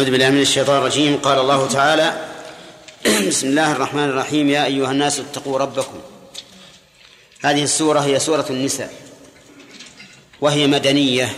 أعوذ بالله من الشيطان الرجيم. قال الله تعالى بسم الله الرحمن الرحيم. يا أيها الناس اتقوا ربكم. هذه السورة هي سورة النساء وهي مدنية.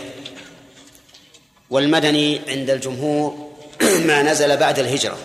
والمدني عند الجمهور ما نزل بعد الهجرة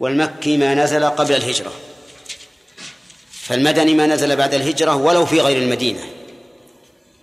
والمكي ما نزل قبل الهجرة. فالمدني ما نزل بعد الهجرة ولو في غير المدينة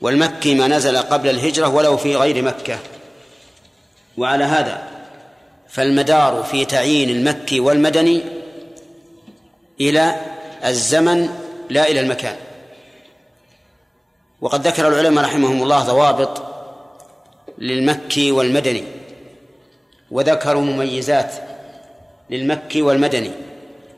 والمكي ما نزل قبل الهجرة ولو في غير مكة. وعلى هذا فالمدار في تعيين المكي والمدني إلى الزمن لا إلى المكان. وقد ذكر العلماء رحمهم الله ضوابط للمكي والمدني وذكروا مميزات للمكي والمدني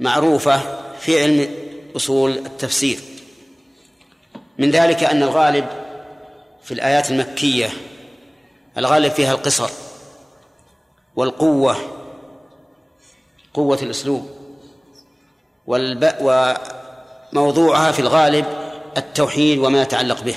معروفة في علم أصول التفسير. من ذلك أن الغالب في الآيات المكية الغالب فيها القصر والقوة قوة الأسلوب والب... وموضوعها في الغالب التوحيد وما يتعلق به.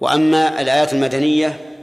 وأما الآيات المدنية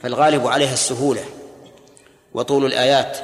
فالغالب عليها السهولة وطول الآيات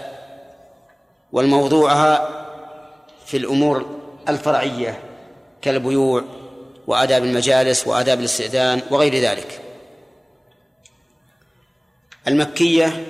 والموضوعها في الأمور الفرعية كالبيوع وآداب المجالس وآداب الاستئذان وغير ذلك. المكية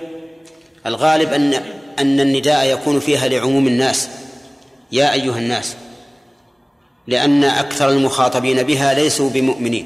الغالب أن أن النداء يكون فيها لعموم الناس. يا أيها الناس لأن أكثر المخاطبين بها ليسوا بمؤمنين.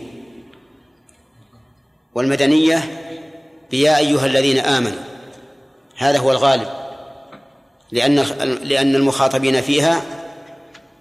والمدنية بيا أيها الذين آمنوا هذا هو الغالب. لأن لأن المخاطبين فيها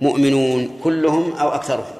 مؤمنون كلهم أو أكثرهم.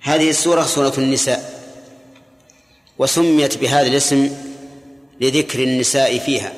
هذه السورة سورة النساء. وسميت بهذا الاسم لذكر النساء فيها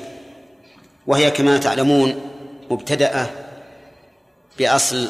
وهي كما تعلمون مبتدأة بأصل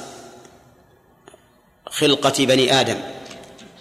خلقة بني آدم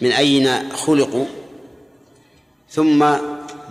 من أين خلقوا؟ ثم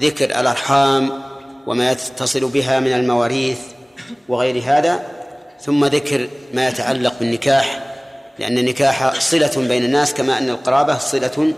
ذكر الأرحام وما يتصل بها من المواريث وغير هذا ثم ذكر ما يتعلق بالنكاح لأن النكاح صلة بين الناس كما أن القرابة صلة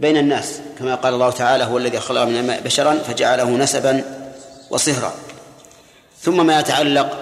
بين الناس كما قال الله تعالى هو الذي خلق من الماء بشرا فجعله نسبا وصهرا. ثم ما يتعلق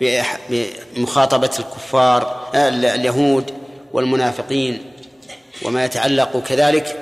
بمخاطبة الكفار اليهود والمنافقين وما يتعلق كذلك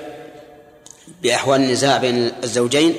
بأحوال النزاع بين الزوجين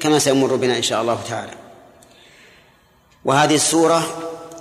كما سيمر بنا إن شاء الله تعالى. وهذه السورة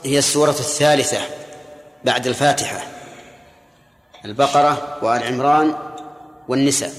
هي السورة الثالثة بعد الفاتحة البقرة وآل عمران والنساء.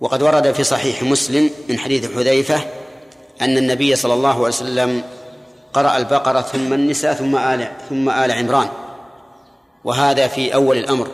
وقد ورد في صحيح مسلم من حديث حذيفة أن النبي صلى الله عليه وسلم قرأ البقرة ثم النساء ثم آل ثم آل عمران. وهذا في أول الأمر.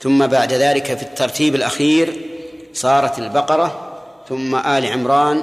ثم بعد ذلك في الترتيب الأخير صارت البقرة ثم آل عمران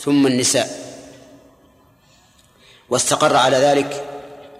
ثم النساء. واستقر على ذلك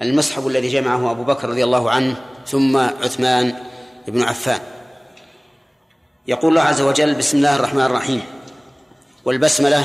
المصحف الذي جمعه أبو بكر رضي الله عنه ثم عثمان بن عفان. يقول الله عز وجل بسم الله الرحمن الرحيم. والبسملة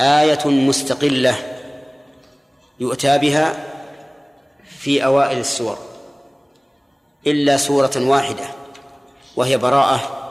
آية مستقلة يؤتى بها في أوائل السور. إلا سورة واحدة وهي براءة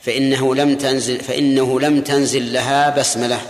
فإنه لم تنزل فإنه لم تنزل لها بسملة.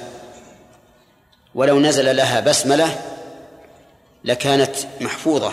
ولو نزل لها بسملة لكانت محفوظة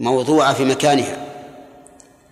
موضوعة في مكانها.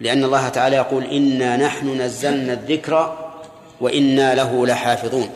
لأن الله تعالى يقول إنا نحن نزلنا الذكر وإنا له لحافظون.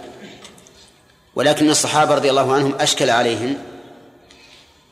ولكن الصحابة رضي الله عنهم أشكل عليهم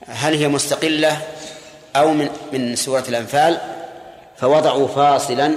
هل هي مستقلة أو من من سورة الأنفال؟ فوضعوا فاصلا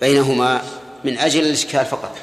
بينهما من أجل الإشكال فقط.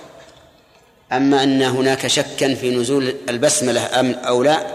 أما أن هناك شكا في نزول البسملة أم أو لا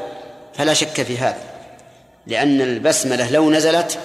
فلا شك في هذا لأن البسملة لو نزلت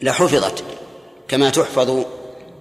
لحفظت كما تحفظ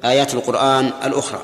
آيات القرآن الأخرى.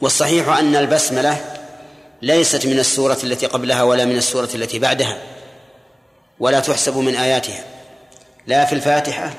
والصحيح أن البسملة ليست من السورة التي قبلها ولا من السورة التي بعدها ولا تحسب من آياتها لا في الفاتحة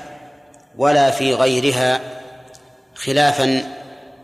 ولا في غيرها خلافا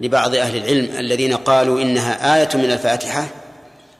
لبعض أهل العلم الذين قالوا إنها آية من الفاتحة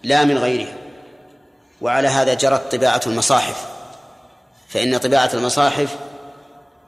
لا من غيرها. وعلى هذا جرت طباعة المصاحف فإن طباعة المصاحف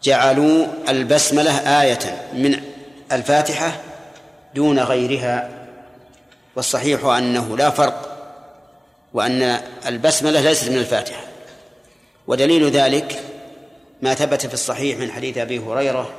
جعلوا البسملة آية من الفاتحة دون غيرها والصحيح أنه لا فرق وأن البسملة ليست من الفاتحة. ودليل ذلك ما ثبت في الصحيح من حديث أبي هريرة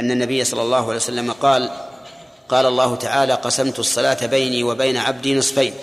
أن النبي صلى الله عليه وسلم قال قال الله تعالى قسمت الصلاة بيني وبين عبدي نصفين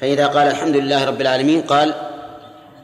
فإذا قال الحمد لله رب العالمين قال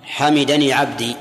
حمدني عبدي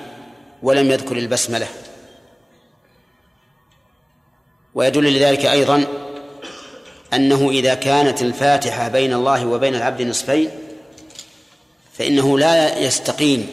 ولم يذكر البسملة. ويدل لذلك أيضا أنه إذا كانت الفاتحة بين الله وبين العبد نصفين فإنه لا يستقيم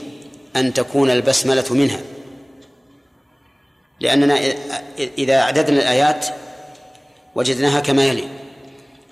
أن تكون البسملة منها. لأننا إذا أعددنا الآيات وجدناها كما يلي.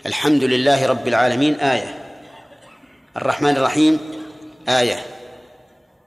الحمد لله رب العالمين آية. الرحمن الرحيم آية.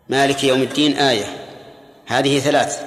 مالك يوم الدين آية. هذه ثلاث.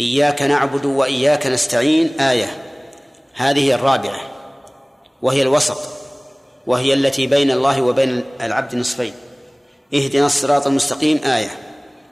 إياك نعبد وإياك نستعين آية. هذه الرابعة. وهي الوسط. وهي التي بين الله وبين العبد نصفين. اهدنا الصراط المستقيم آية.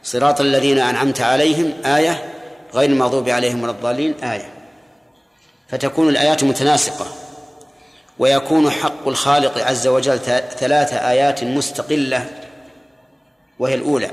صراط الذين أنعمت عليهم آية. غير المغضوب عليهم ولا الضالين آية. فتكون الآيات متناسقة. ويكون حق الخالق عز وجل ثلاث آيات مستقلة. وهي الأولى.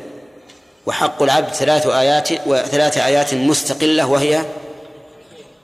وحق العبد ثلاث آيات وثلاث آيات مستقلة وهي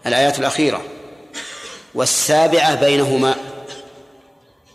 الآيات الأخيرة. والسابعة بينهما.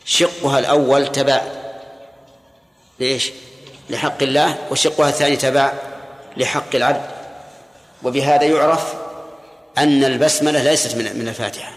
شقها الأول تبع ليش؟ لحق الله وشقها الثاني تبع لحق العبد. وبهذا يعرف أن البسملة ليست من من الفاتحة.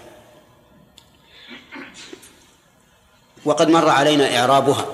وقد مر علينا إعرابها.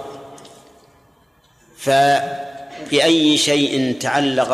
فبأي شيء تعلق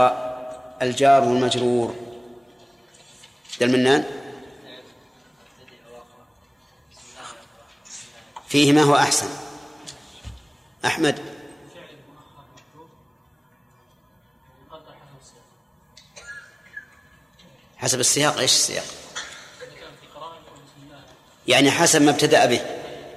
الجار والمجرور. المنان فيه ما هو أحسن. أحمد؟ حسب السياق إيش السياق؟ يعني حسب ما ابتدأ به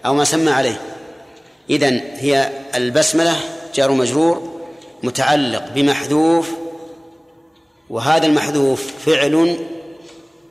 أو ما سمى عليه. إذن هي البسملة جار مجرور متعلق بمحذوف وهذا المحذوف فعل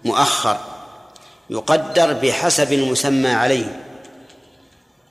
مؤخر يقدر بحسب المسمى عليه.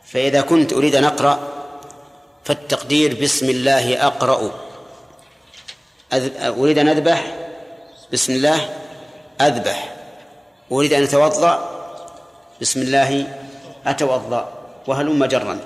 فإذا كنت أريد أن أقرأ فالتقدير بسم الله أقرأ. أريد أن أذبح بسم الله أذبح. أريد أن أتوضأ بسم الله أتوضأ. وهلم جرا.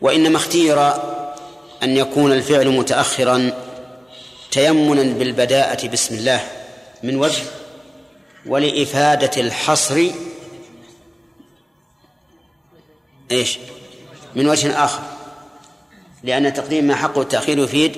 وإنما اختير أن يكون الفعل متأخرا تيمنا بالبداءة بسم الله من وجه ولإفادة الحصر إيش؟ من وجه آخر. لأن تقديم ما حقه التأخير يفيد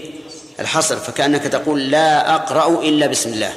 الحصر فكأنك تقول لا أقرأ إلا بسم الله.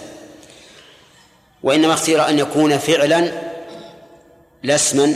وإنما اختير أن يكون فعلا لا اسما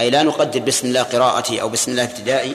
أي لا نقدر بسم الله قراءتي أو بسم الله ابتدائي.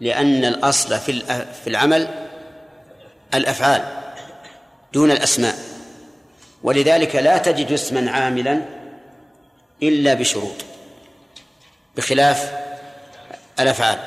لأن الأصل في في العمل الأفعال دون الأسماء ولذلك لا تجد اسما عاملا إلا بشروط بخلاف الأفعال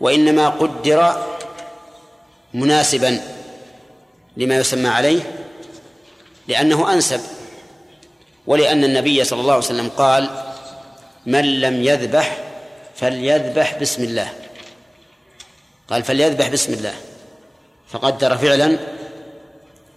وإنما قدر مناسبا لما يسمى عليه لأنه أنسب ولأن النبي صلى الله عليه وسلم قال من لم يذبح فليذبح بسم الله. قال فليذبح بسم الله. فقدر فعلا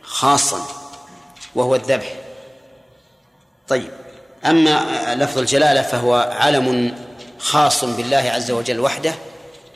خاصا وهو الذبح. طيب أما لفظ الجلالة فهو علم خاص بالله عز وجل وحده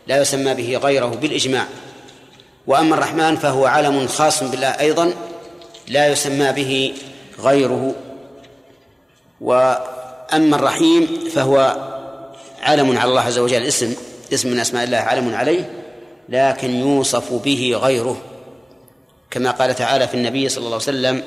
لا يسمى به غيره بالإجماع. وأما الرحمن فهو علم خاص بالله أيضا لا يسمى به غيره. وأما الرحيم فهو علم على الله عز وجل اسم اسم من أسماء الله علم عليه. لكن يوصف به غيره. كما قال تعالى في النبي صلى الله عليه وسلم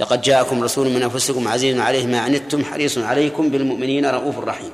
لقد جاءكم رسول من أنفسكم عزيز عليه ما عنتم حريص عليكم بالمؤمنين رؤوف رحيم.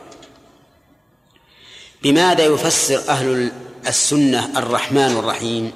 بماذا يفسر أهل السنة الرحمن الرحيم؟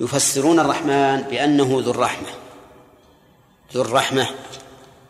يفسرون الرحمن بأنه ذو الرحمة. ذو الرحمة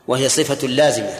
وهي صفة لازمة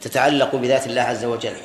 تتعلق بذات الله عز وجل.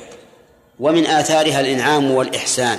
ومن آثارها الإنعام والإحسان.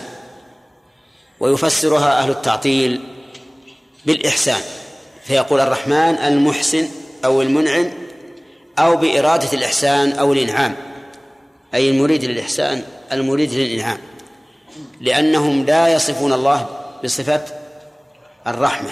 ويفسرها أهل التعطيل بالإحسان. فيقول الرحمن المحسن أو المنعم أو بإرادة الإحسان أو الإنعام. أي المريد للإحسان المريد للإنعام. لأنهم لا يصفون الله بصفة الرحمة.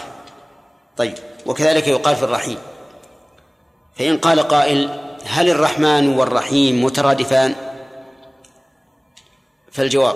طيب وكذلك يقال في الرحيم. فإن قال قائل هل الرحمن والرحيم مترادفان؟ فالجواب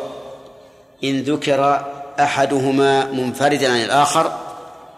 إن ذكر أحدهما منفردا عن الآخر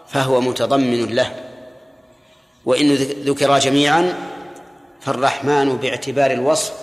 فهو متضمن له. وإن ذكر جميعا فالرحمن باعتبار الوصف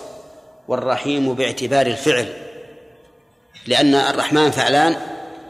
والرحيم باعتبار الفعل لأن الرحمن فعلان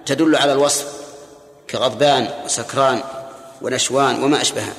تدل على الوصف كغضبان وسكران ونشوان وما أشبهها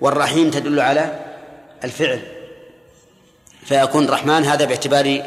والرحيم تدل على الفعل. فيكون الرحمن هذا باعتبار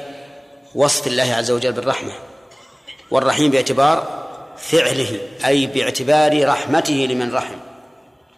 وصف الله عز وجل بالرحمة. والرحيم باعتبار فعله أي باعتبار رحمته لمن رحم.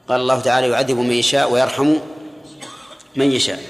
قال الله تعالى يعذب من يشاء ويرحم من يشاء.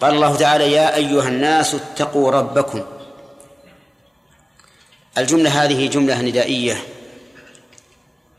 قال الله تعالى يا أيها الناس اتقوا ربكم. الجملة هذه جملة ندائية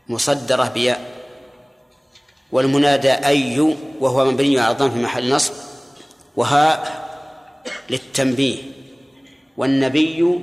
مصدرة بياء والمنادى أي وهو مبني على الضم في محل نصب وهاء للتنبيه. والنبي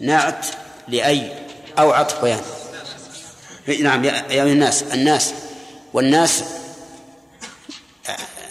نعت لأي أو عطف بيان نعم يا الناس الناس والناس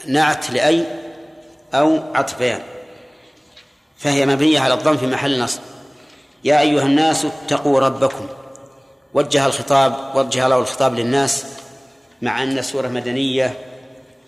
نعت لأي أو عطف بيان فهي مبنية على الضم في محل نصب يا أيها الناس اتقوا ربكم. وجه الخطاب وجه له الخطاب للناس مع أن السورة مدنية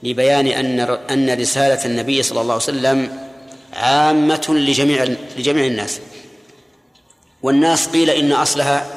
لبيان أن أن رسالة النبي صلى الله عليه وسلم عامة لجميع لجميع الناس. والناس قيل إن أصلها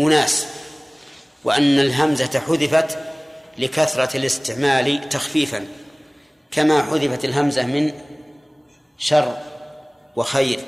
أناس وأن الهمزة حذفت لكثرة الاستعمال تخفيفا كما حذفت الهمزة من شر وخير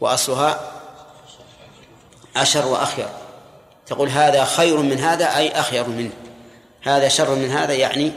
وأصلها أشر وأخير. تقول هذا خير من هذا أي أخير منه هذا شر من هذا يعني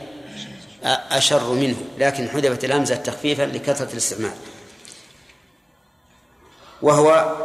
أشر منه لكن حذفت الهمزة تخفيفا لكثرة الاستعمال. وهو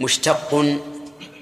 مشتق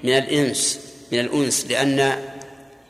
من الإنس من الأنس لأن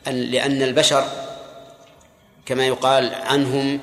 لأن البشر كما يقال عنهم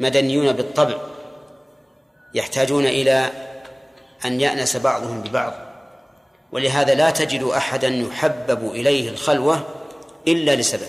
مدنيون بالطبع يحتاجون إلى أن يأنس بعضهم ببعض. ولهذا لا تجد أحدا يحبب إليه الخلوة إلا لسبب.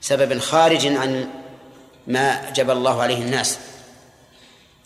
سبب خارج عن ما جبى الله عليه الناس.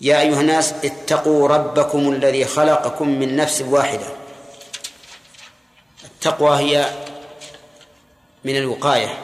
يا أيها الناس اتقوا ربكم الذي خلقكم من نفس واحدة. التقوى هي من الوقاية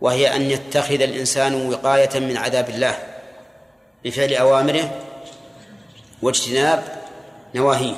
وهي أن يتخذ الإنسان وقاية من عذاب الله بفعل أوامره واجتناب نواهيه.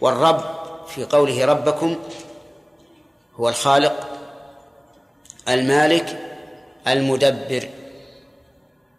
والرب في قوله ربكم هو الخالق المالك المدبر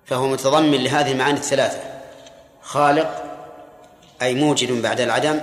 فهو متضمن لهذه المعاني الثلاثة خالق أي موجد بعد العدم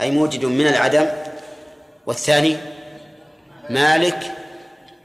أي موجد من العدم والثاني مالك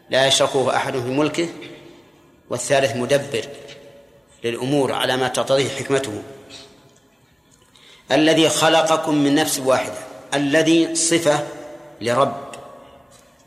لا يشركه أحد في ملكه والثالث مدبر للأمور على ما تقتضيه حكمته. الذي خلقكم من نفس واحدة الذي صفة لرب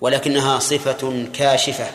ولكنها صفة كاشفة.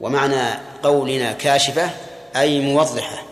ومعنى قولنا كاشفة أي موضحة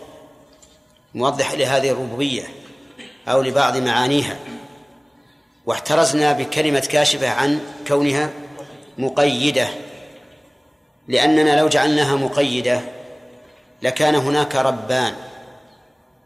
موضحة لهذه الربوبية أو لبعض معانيها. واحترزنا بكلمة كاشفة عن كونها مقيدة لأننا لو جعلناها مقيدة لكان هناك ربان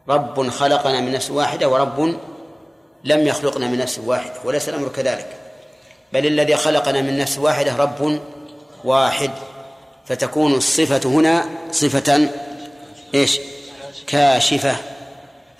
رب خلقنا من نفس واحدة ورب لم يخلقنا من نفس واحدة وليس الأمر كذلك بل الذي خلقنا من نفس واحدة رب واحد. فتكون الصفة هنا صفة إيش؟ كاشفة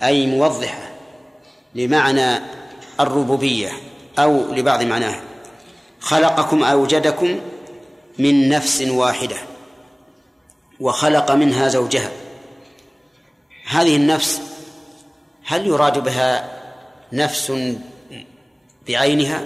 أي موضحة لمعنى الربوبية أو لبعض معناها. خلقكم أوجدكم من نفس واحدة وخلق منها زوجها. هذه النفس هل يراد بها نفس بعينها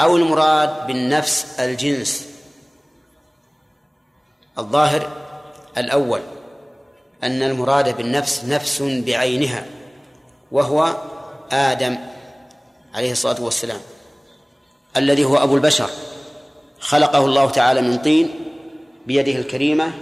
أو المراد بالنفس الجنس؟ الظاهر الأول أن المراد بالنفس نفس بعينها وهو آدم عليه الصلاة والسلام الذي هو أبو البشر خلقه الله تعالى من طين بيده الكريمة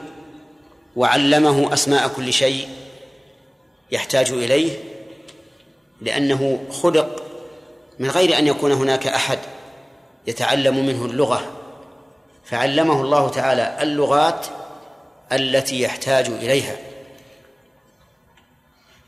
وعلمه أسماء كل شيء يحتاج إليه لأنه خلق من غير أن يكون هناك أحد يتعلم منه اللغة. فعلمه الله تعالى اللغات التي يحتاج إليها.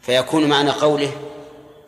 فيكون معنى قوله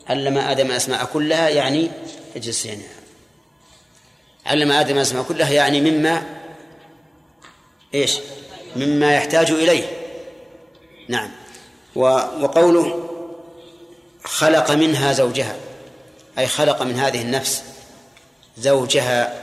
علم آدم الأسماء كلها يعني اجلس يعني. علم آدم الأسماء كلها يعني مما إيش؟ مما يحتاج إليه. نعم. وقوله خلق منها زوجها أي خلق من هذه النفس زوجها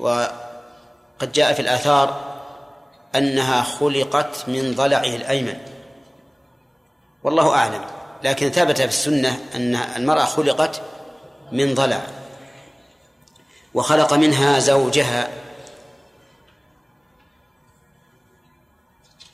وقد جاء في الآثار أنها خلقت من ضلعه الأيمن. والله أعلم لكن ثبت في السنة أن المرأة خلقت من ضلع وخلق منها زوجها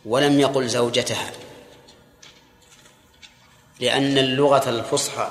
ولم يقل زوجتها لأن اللغة الفصحى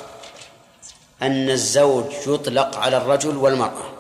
أن الزوج يطلق على الرجل والمرأة.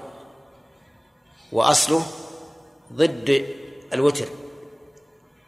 وأصله ضد الوتر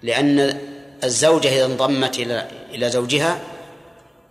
لأن الزوجة إذا انضمت إلى إلى زوجها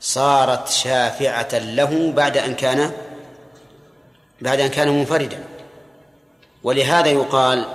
صارت شافعة له بعد أن كان بعد أن كان منفردا. ولهذا يقال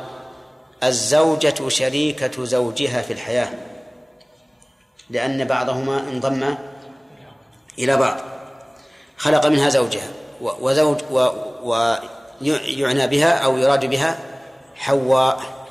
الزوجة شريكة زوجها في الحياة لأن بعضهما انضم إلى بعض. خلق منها زوجها وزوج ويعنى بها أو يراد بها حواء.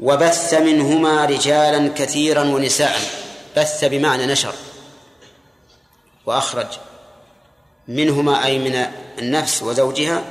وبث منهما رجالا كثيرا ونساء. بث بمعنى نشر. وأخرج. منهما أي من النفس وزوجها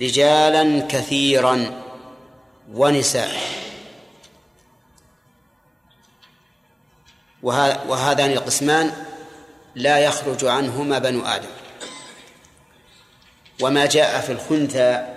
رجالا كثيرا ونساء. وهذان القسمان لا يخرج عنهما بنو آدم. وما جاء في الخنثى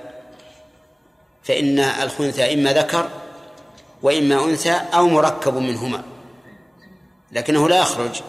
فإن الخنثى إما ذكر وإما أنثى أو مركب منهما لكنه لا يخرج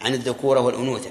عن الذكورة والأنوثة.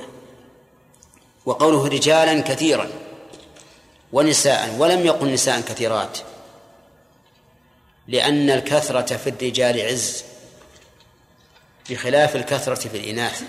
وقوله رجالا كثيرا ونساء ولم يقل نساء كثيرات لأن الكثرة في الرجال عز بخلاف الكثرة في الإناث.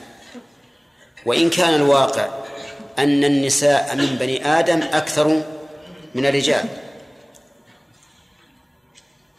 وإن كان الواقع أن النساء من بني آدم أكثر من الرجال.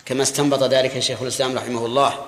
كما استنبط ذلك شيخ الإسلام رحمه الله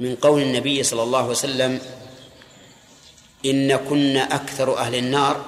من قول النبي صلى الله عليه وسلم إن كن أكثر أهل النار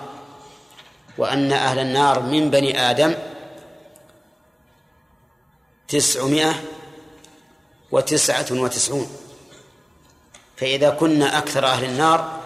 وأن أهل النار من بني آدم تسعمائة وتسعة وتسعون. فإذا كنا أكثر أهل النار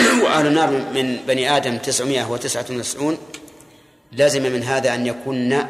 وأهل النار من بني آدم تسعمائة وتسعة وتسعون. لازم من هذا أن يكون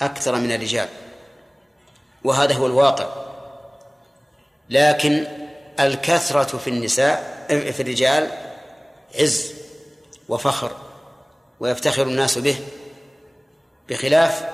أكثر من الرجال. وهذا هو الواقع. لكن الكثرة في النساء في الرجال عز وفخر ويفتخر الناس به. بخلاف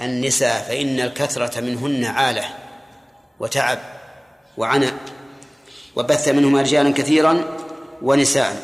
النساء فإن الكثرة منهن عالة وتعب وعناء. وبث منهما رجالا كثيرا ونساء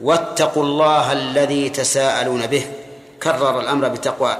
واتقوا الله الذي تساءلون به كرر الأمر بتقوى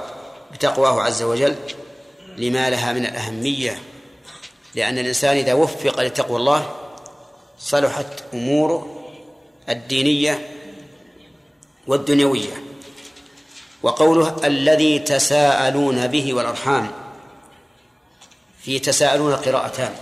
بتقواه عز وجل لما لها من الأهمية لأن الإنسان إذا وفق لتقوى الله صلحت أموره الدينية والدنيوية. وقوله الذي تساءلون به والأرحام في تساءلون قراءتان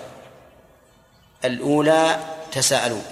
الأولى تساءلون.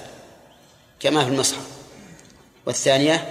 كما في المصحف. والثانية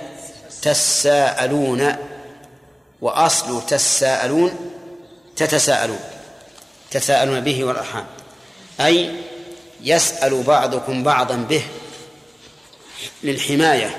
تساءلون وأصل تساءلون تتساءلون تساءلون به والأرحام. أي يسأل بعضكم بعضا به للحماية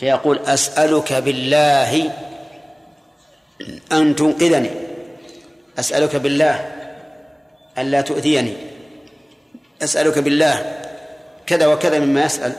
فيقول أسألك بالله أن تنقذني أسألك بالله ألا تؤذيني أسألك بالله كذا وكذا مما يسأل.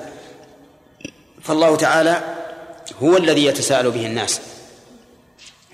فالله تعالى هو الذي يتساءل به الناس.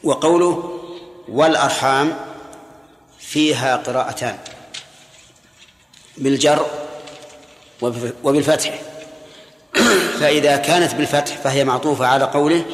وقوله والأرحام فيها قراءتان. بالجر وبالفتح. فإذا كانت بالفتح فهي معطوفة على قوله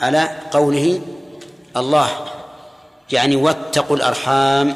على قوله الله. يعني واتقوا الأرحام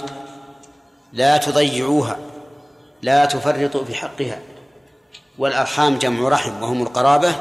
لا تضيعوها. لا تفرطوا في حقها. والأرحام جمع رحم وهم القرابة.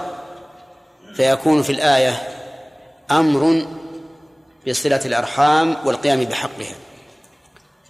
فيكون في الآية أمر بصلة الأرحام والقيام بحقها.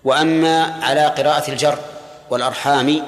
وأما على قراءة الجر والأرحام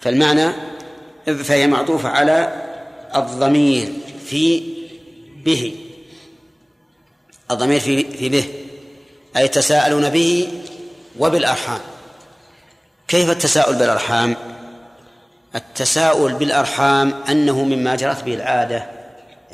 فالمعنى فهي معطوفة على الضمير في به. الضمير في في به. أي يتساءلون به وبالأرحام. كيف التساؤل بالأرحام؟ التساؤل بالأرحام أنه مما جرت به العادة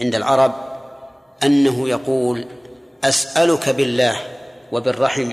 عند العرب أنه يقول أسألك بالله وبالرحم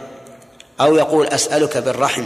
أو يقول أسألك بالرحم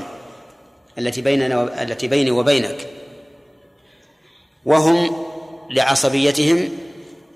التي بيننا التي بيني وبينك. وهم لعصبيتهم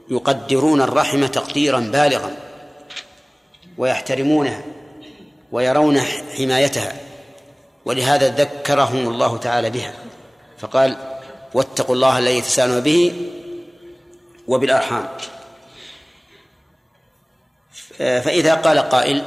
يقدرون الرحم تقديرا بالغا ويحترمونها ويرون حمايتها. ولهذا ذكرهم الله تعالى بها. فقال واتقوا الله الذي تسالون به وبالأرحام. فإذا قال قائل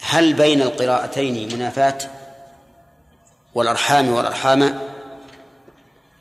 هل بين القراءتين منافاة والأرحام والأرحام؟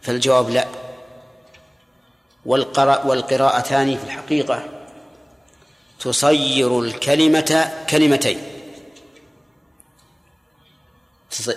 فالجواب لا. والقراءتان في الحقيقة تصير الكلمة كلمتين.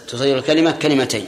تصير الكلمة كلمتين.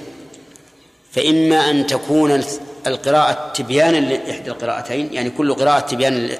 فإما أن تكون القراءة تبيانا لإحدى القراءتين يعني كل قراءة تبيان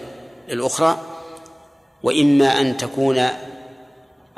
للأخرى وإما أن تكون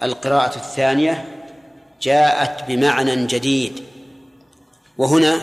القراءة الثانية جاءت بمعنى جديد. وهنا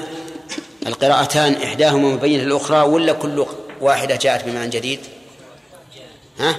القراءتان إحداهما مبينة للأخرى ولا كل واحدة جاءت بمعنى جديد؟ ها؟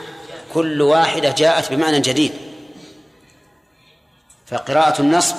كل واحدة جاءت بمعنى جديد. فقراءة النصب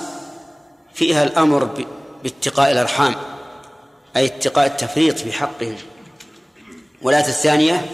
فيها الأمر باتقاء الأرحام أي اتقاء التفريط في حقهم. والآية الثانية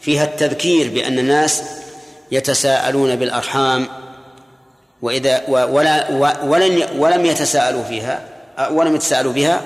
فيها التذكير بأن الناس يتساءلون بالأرحام وإذا ولا ولن ولم يتساءلوا فيها ولم يتساءلوا بها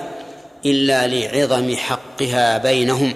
إلا لعظم حقها بينهم.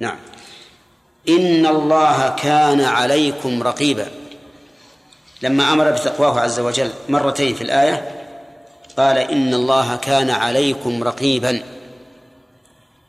نعم. إن الله كان عليكم رقيبا. لما أمر بتقواه عز وجل مرتين في الآية قال إن الله كان عليكم رقيبا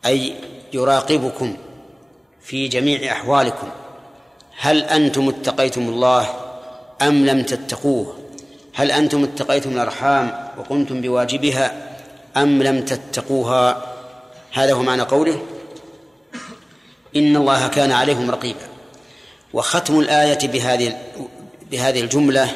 أي يراقبكم في جميع أحوالكم. هل أنتم اتقيتم الله أم لم تتقوه؟ هل أنتم اتقيتم الأرحام وقمتم بواجبها أم لم تتقوها؟ هذا هو معنى قوله إن الله كان عليهم رقيبا. وختم الآية بهذه بهذه الجملة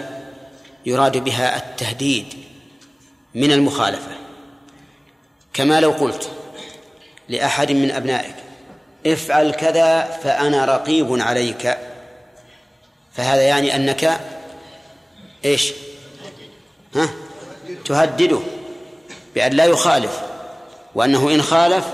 يراد بها التهديد من المخالفة كما لو قلت لأحد من أبنائك افعل كذا فأنا رقيب عليك فهذا يعني أنك إيش؟ ها؟ تهدده بأن لا يخالف وأنه إن خالف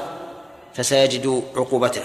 فسيجد عقوبته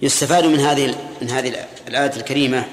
يستفاد من هذه من هذه الآية الكريمة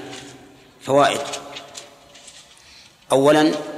فوائد أولا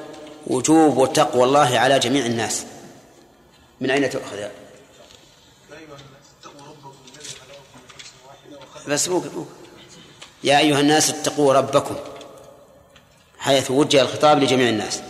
وجوب وتقوى الله على جميع الناس. من أين تؤخذ؟ بس بوك بوك يا أيها الناس اتقوا ربكم حيث وجه الخطاب لجميع الناس.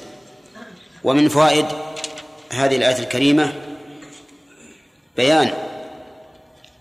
ومن فوائد هذه الآية الكريمة بيان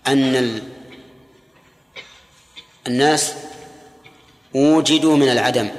أن الناس وجدوا من العدم.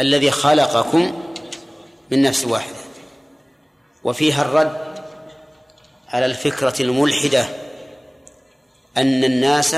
الذي خلقكم من نفس واحدة. وفيها الرد على الفكرة الملحدة أن الناس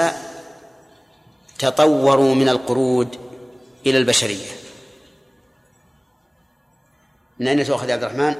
تطوروا من القرود إلى البشرية. من أين تؤخذ يا عبد الرحمن؟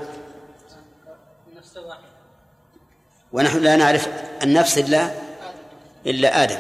ونحن لا نعرف النفس إلا إلا آدم.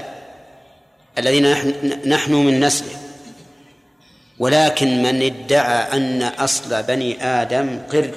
الذين نحن, نحن من نسله. ولكن من ادعى أن أصل بني آدم قرد.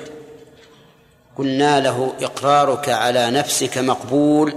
قلنا له إقرارك على نفسك مقبول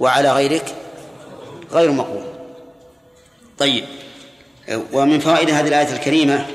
وعلى غيرك غير مقبول. طيب ومن فوائد هذه الآية الكريمة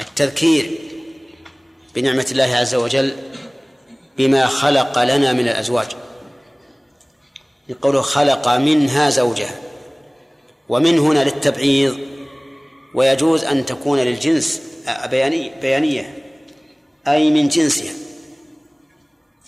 التذكير بنعمة الله عز وجل بما خلق لنا من الأزواج. يقول خلق منها زوجها. ومن هنا للتبعيض ويجوز أن تكون للجنس بياني بيانية أي من جنسها.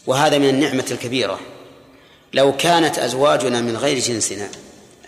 وهذا من النعمة الكبيرة. لو كانت أزواجنا من غير جنسنا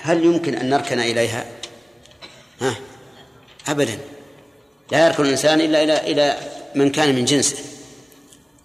هل يمكن أن نركن إليها؟ ها؟ أبدا. لا يركن الإنسان إلا إلى إلى من كان من جنسه.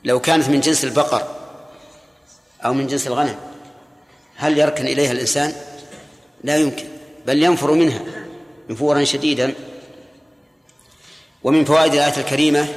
لو كانت من جنس البقر أو من جنس الغنم هل يركن إليها الإنسان؟ لا يمكن. بل ينفر منها نفورا شديدا. ومن فوائد الآية الكريمة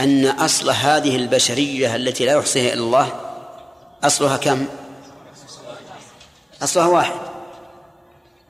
أن أصل هذه البشرية التي لا يحصيها إلا الله أصلها كم؟ أصلها واحد.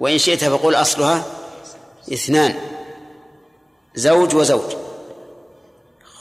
وإن شئت فقول أصلها اثنان زوج وزوج.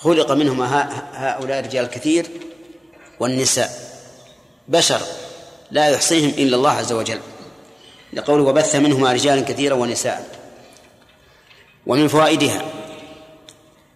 خلق منهما هؤلاء الرجال الكثير والنساء. بشر لا يحصيهم إلا الله عز وجل. لقوله وبث منهما رجالا كثيرا ونساء. ومن فوائدها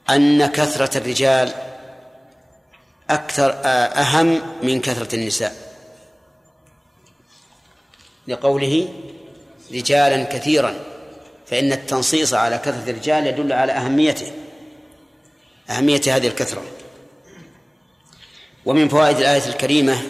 أن كثرة الرجال أكثر أهم من كثرة النساء. لقوله رجالا كثيرا فإن التنصيص على كثرة الرجال يدل على أهميته أهمية هذه الكثرة. ومن فوائد الآية الكريمة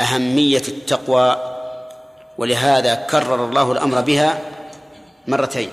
أهمية التقوى. ولهذا كرر الله الأمر بها مرتين.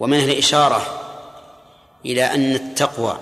ومنها الإشارة إلى أن التقوى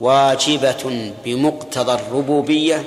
واجبة بمقتضى الربوبية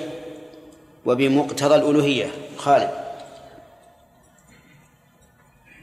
وبمقتضى الألوهية. خالد.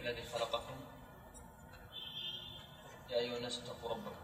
الذي خلقكم. يا أيها الناس اتقوا ربكم.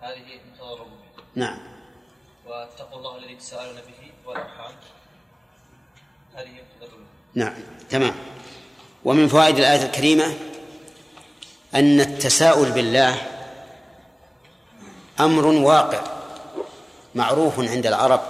هذه مقتضى الربوبية. نعم. واتقوا الله الذي تساءلون به والأرحام. نعم تمام. ومن فوائد الآية الكريمة أن التساؤل بالله أمر واقع معروف عند العرب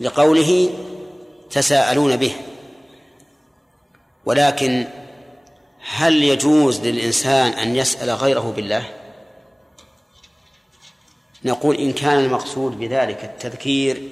لقوله تساءلون به. ولكن هل يجوز للإنسان أن يسأل غيره بالله؟ نقول إن كان المقصود بذلك التذكير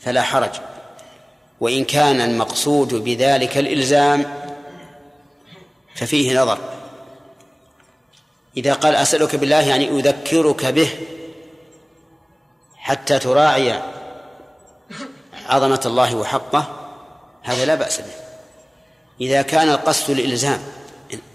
فلا حرج. وإن كان المقصود بذلك الإلزام ففيه نظر. إذا قال أسألك بالله يعني أذكرك به حتى تراعي عظمة الله وحقه هذا لا بأس به. إذا كان القصد الإلزام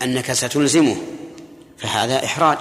أنك ستلزمه فهذا إحراج.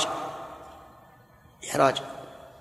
إحراج.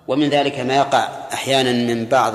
ومن ذلك ما يقع أحيانا من بعض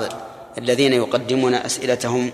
الذين يقدمون أسئلتهم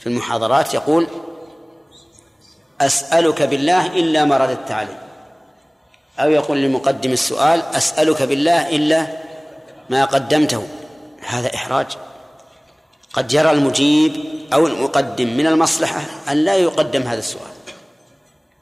في المحاضرات يقول أسألك بالله إلا ما رددت عليه أو يقول لمقدم السؤال أسألك بالله إلا ما قدمته. هذا إحراج. قد يرى المجيب أو المقدم من المصلحة أن لا يقدم هذا السؤال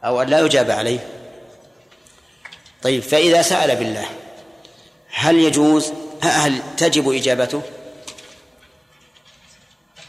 أو أن لا يجاب عليه. طيب فإذا سأل بالله هل يجوز؟ هل تجب إجابته؟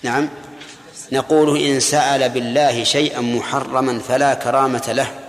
نعم. نقول إن سأل بالله شيئا محرما فلا كرامة له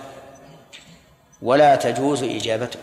ولا تجوز إجابته.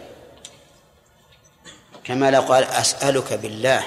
كما لو قال أسألك بالله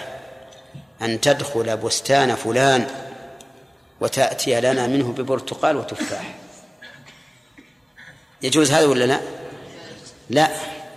أن تدخل بستان فلان وتأتي لنا منه ببرتقال وتفاح. يجوز هذا ولا لا؟ لا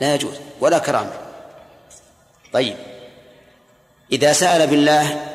لا يجوز ولا كرامة. طيب إذا سأل بالله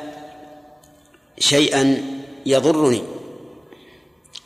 شيئا يضرني.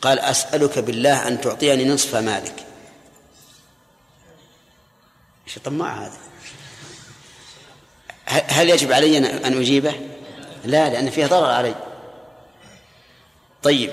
قال أسألك بالله أن تعطيني نصف مالك. إيش طماع هذا؟ هل يجب علي أن أجيبه؟ لا لأن فيه ضرر علي. طيب.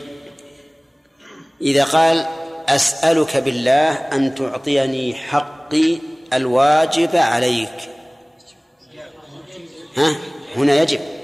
إذا قال أسألك بالله أن تعطيني حقي الواجب عليك. ها؟ هنا يجب.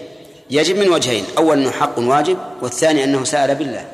يجب من وجهين أول أنه حق واجب والثاني أنه سأل بالله.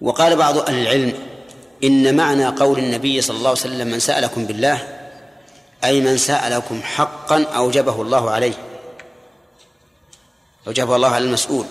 وقال بعض أهل العلم إن معنى قول النبي صلى الله عليه وسلم من سألكم بالله أي من سألكم حقا أوجبه الله عليه. أوجبه الله على المسؤول.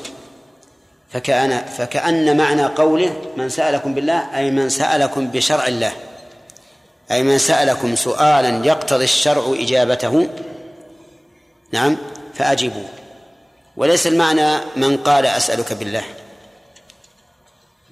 فكأن فكأن معنى قوله من سألكم بالله أي من سألكم بشرع الله. أي من سألكم سؤالا يقتضي الشرع إجابته. نعم. فأجيبوا وليس المعنى من قال أسألك بالله.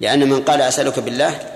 لأن من قال أسألك بالله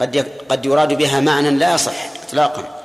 قد قد يراد بها معنى لا يصح إطلاقا.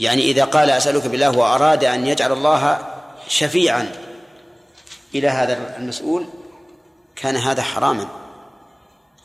يعني إذا قال أسألك بالله وأراد أن يجعل الله شفيعا إلى هذا المسؤول كان هذا حراما.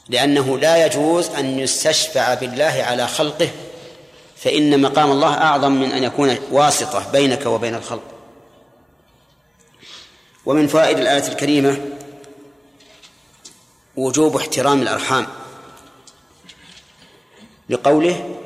لأنه لا يجوز أن يستشفع بالله على خلقه فإن مقام الله أعظم من أن يكون واسطة بينك وبين الخلق. ومن فوائد الآية الكريمة وجوب احترام الأرحام. لقوله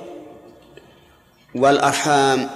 والأرحام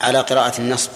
على قراءة النصب.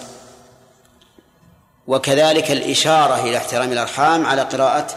وكذلك الإشارة إلى احترام الأرحام على قراءة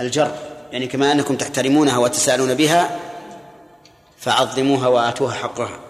الجر. يعني كما أنكم تحترمونها وتسألون بها فعظموها وآتوها حقها.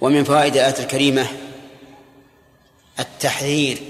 ومن فوائد الآية الكريمة التحذير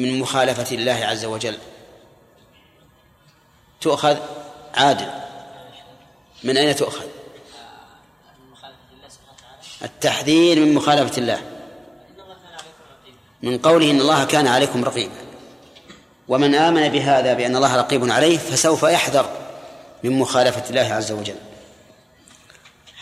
من مخالفة الله عز وجل. تؤخذ؟ عادل. من أين تؤخذ؟ التحذير من مخالفة الله. من قوله إن الله كان عليكم رقيبا. ومن آمن بهذا بأن الله رقيب عليه فسوف يحذر من مخالفة الله عز وجل.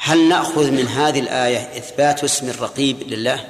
هل نأخذ من هذه الآية إثبات اسم الرقيب لله؟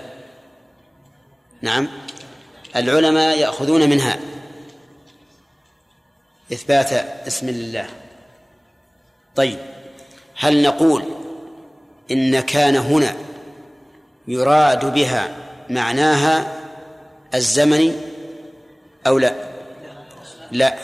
نعم. العلماء يأخذون منها. إثبات اسم لله طيب هل نقول إن كان هنا يراد بها معناها الزمني أو لا؟ لا.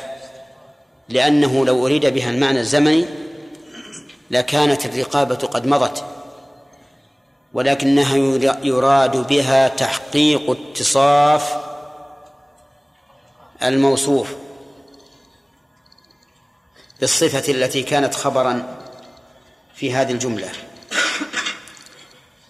لأنه لو أريد بها المعنى الزمني لكانت الرقابة قد مضت. ولكنها يراد بها تحقيق اتصاف الموصوف بالصفة التي كانت خبرا في هذه الجملة.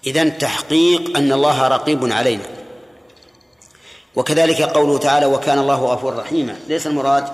إذن تحقيق أن الله رقيب علينا. وكذلك قوله تعالى وكان الله غفورا رحيما ليس المراد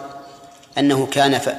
أنه كان.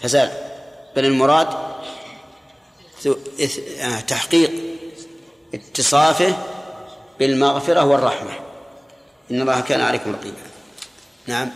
فزال بل المراد آه، تحقيق اتصافه بالمغفرة والرحمة. إن الله كان عليكم رقيبا. نعم.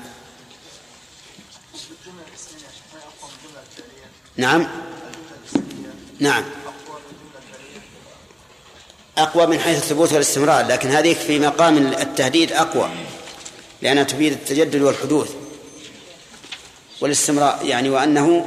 نعم. نعم. أقوى من حيث الثبوت والاستمرار لكن هذه في مقام التهديد أقوى لأنها تفيد التجدد والحدوث والاستمرار يعني وأنه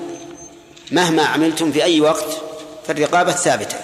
مهما عملتم في أي وقت فالرقابة ثابتة.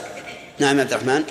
نعم عبد الرحمن.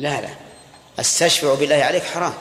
لا لا. أستشفع بالله عليك حرام.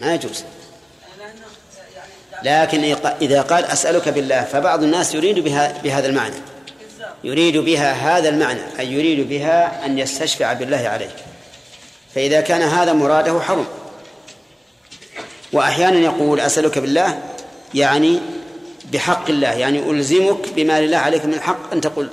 ما يجوز. لكن إذا قال أسألك بالله فبعض الناس يريد بها بهذا المعنى. يريد بها هذا المعنى أي يريد بها أن يستشفع بالله عليك. فإذا كان هذا مراده حرم. وأحيانا يقول أسألك بالله يعني بحق الله يعني ألزمك بما لله عليك من الحق أن تقول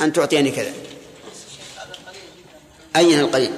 أن تعطيني كذا. أين القليل؟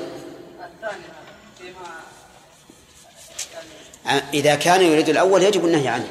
إذا كان يريد الأول يجب النهي عنه.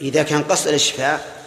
إذا كان قصد الإشفاء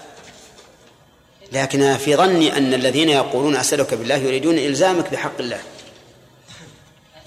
لكن في ظني أن الذين يقولون أسألك بالله يريدون إلزامك بحق الله.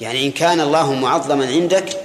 يعني إن كان الله معظما عندك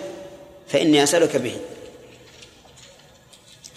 فإني أسألك به.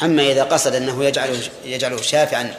أما إذا قصد أنه يجعله يجعله شافعا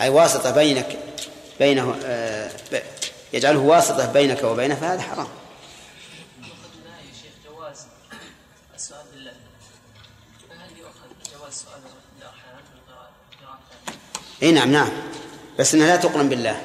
أي واسطة بينك بينه آه، يجعله واسطة بينك وبينه فهذا حرام. إي نعم نعم. بس إنها لا تقرن بالله.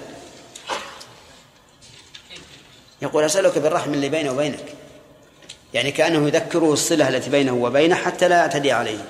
يقول أسألك بالرحم اللي بينه وبينك. يعني كأنه يذكره الصلة التي بينه وبينه حتى لا يعتدي عليه.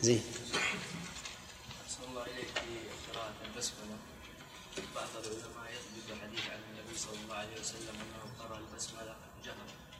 زين.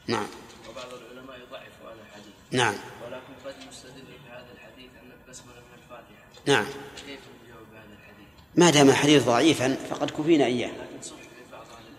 نعم. وبعض العلماء يضعف هذا الحديث. نعم. ولكن قد يستدل بهذا الحديث أن البسمله من الفاتحه نعم. كيف نجاوب بهذا الحديث؟ ما دام الحديث ضعيفا فقد كفينا إياه. لكن صح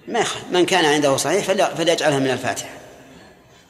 ما. من كان عنده صحيح فليجعلها من الفاتحة.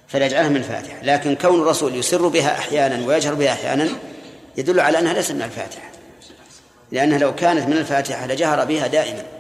فليجعلها من الفاتحة. لكن كون الرسول يسر بها أحيانا ويجهر بها أحيانا يدل على أنها ليست من الفاتحة. لأنها لو كانت من الفاتحة لجهر بها دائما.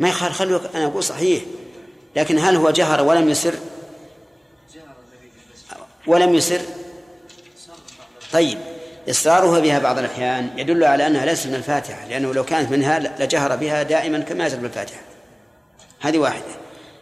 ما يخال خلوك أنا أقول صحيح. لكن هل هو جهر ولم يسر؟ ولم يسر؟ طيب. إصراره بها بعض الأحيان يدل على أنها ليست من الفاتحة لأنه لو كانت منها لجهر بها دائما كما يجهر بالفاتحة. هذه واحدة.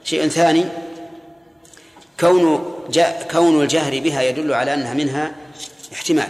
شيء ثاني كون كون الجهر بها يدل على أنها منها احتمال.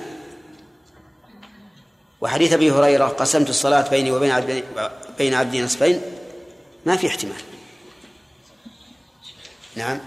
وحديث أبي هريرة قسمت الصلاة بيني وبين عبدي بين عبدي نصفين ما في احتمال. نعم.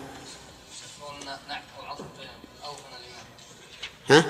ها؟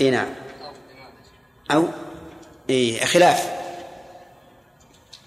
إي نعم. أو إيه خلاف.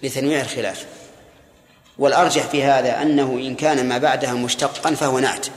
لتنويع الخلاف. والأرجح في هذا أنه إن كان ما بعدها مشتقا فهو نعت.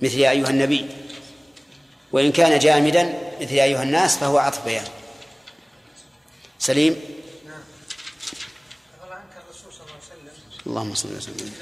مثل يا أيها النبي. وإن كان جامدا مثل يا أيها الناس فهو عطف بيان. سليم قال عنك الرسول صلى الله عليه وسلم اللهم صل وسلم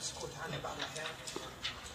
السكوت عنها بعض الاحيان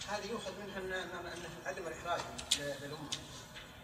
هذه يؤخذ منها ان عدم الإحراج للأمة.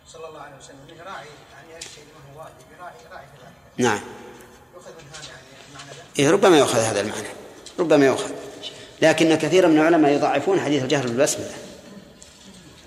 صلى الله عليه وسلم. إنه راعي يعني الشيء ما هو واجب يراعي راعي في ذلك. نعم. يؤخذ من هذا يعني المعنى ذا إيه ربما يؤخذ هذا المعنى. ربما يؤخذ. لكن كثيرا من العلماء يضعفون حديث الجهر بالبسملة.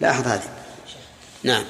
لاحظ هذه. نعم.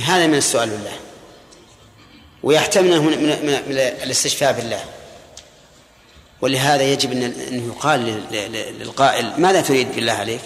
هذا من السؤال بالله. ويحتمل من, من, من, الاستشفاء بالله. ولهذا يجب انه يقال لل- لل- للقائل ماذا تريد بالله عليك؟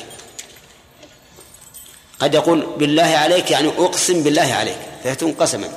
قد يقول بالله عليك يعني أقسم بالله عليك فيكون قسما.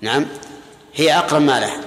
نعم. هي أقرب ما له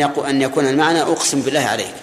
يقو أن يكون المعنى أقسم بالله عليك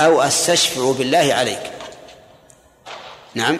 أو أستشفع بالله عليك. نعم.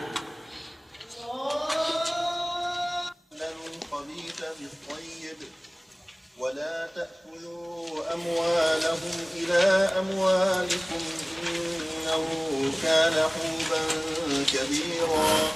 أموالهم إلى أموالكم إنه كان حوبا كبيرا.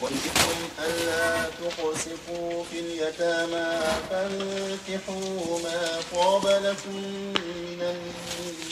وإن خفتم ألا تقسطوا في اليتامى فانكحوا ما طاب لكم من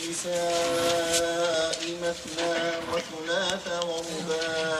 النساء مثنى وثلاث ورباع.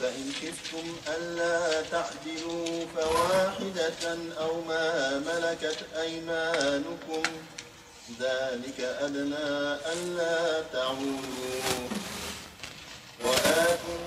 فإن خفتم ألا تعدلوا فواحدة أو ما ملكت أيمانكم ذلك أدنى ألا تعولوا وآتوا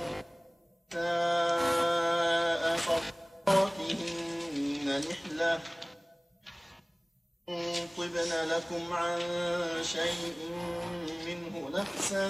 النساء صدقاتهن نحلة طبن لكم عن شيء منه نفسا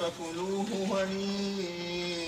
فكلوه هنيئا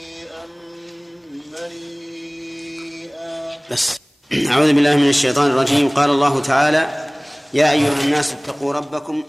بس. أعوذ بالله من الشيطان الرجيم. قال الله تعالى يا أيها الناس اتقوا ربكم.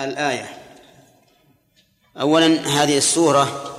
الآية. أولا هذه السورة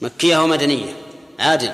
مكية ومدنية عادل.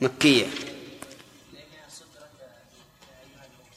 مكية.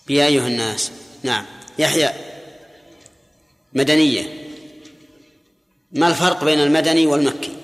يا أيها الناس. نعم. يحيى. مدنية. ما الفرق بين المدني والمكي؟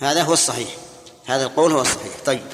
هذا هو الصحيح. هذا القول هو الصحيح. طيب.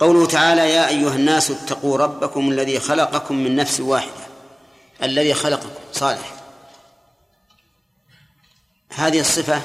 قوله تعالى يا أيها الناس اتقوا ربكم الذي خلقكم من نفس واحدة. الذي خلقكم. صالح. هذه الصفة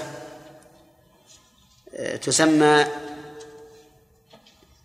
آه، تسمى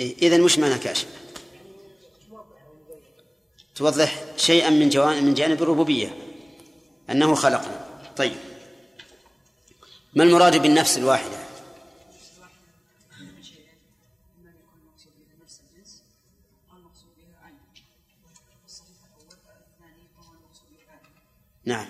إذا وش معنى كاشف توضح شيئا من جوانب من جانب الربوبية أنه خلقنا. طيب. ما المراد بالنفس الواحدة؟ نعم.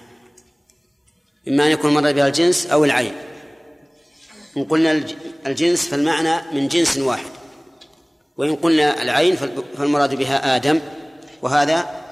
إما أن يكون مراد بها الجنس أو العين. إن قلنا الج- الجنس فالمعنى من جنس واحد. وإن قلنا العين فال- فالمراد بها آدم وهذا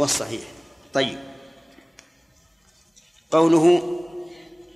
هو الصحيح. طيب. قوله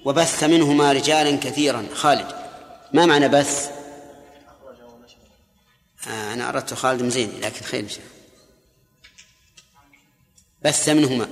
وبث منهما رجالا كثيرا. خالد ما معنى بث؟ آه أنا أردت خالد مزين لكن خير إن. بث منهما.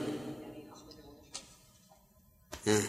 آه.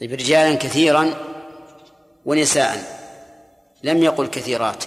طيب رجالا كثيرا ونساء لم يقل كثيرات.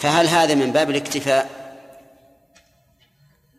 فهل هذا من باب الاكتفاء؟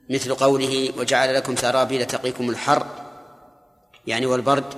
مثل قوله وجعل لكم سرابيل تقيكم الحر يعني والبرد.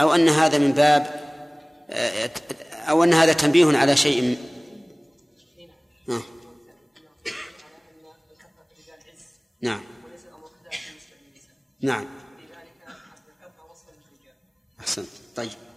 أو أن هذا من باب أو أن هذا تنبيه على شيء آه. نعم. نعم. أحسنت طيب.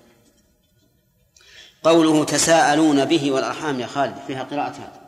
قوله تساءلون به والأرحام يا خالد فيها قراءة هذا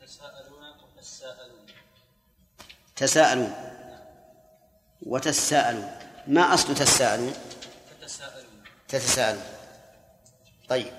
تساءلون. وتساءلون. تساءلون وتساءلون ما أصل تساءلون؟ تتساءلون. تتساءلون طيب.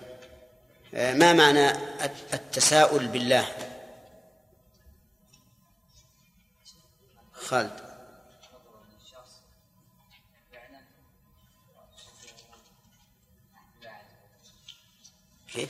آه، ما معنى التساؤل بالله؟ خالد. كيف؟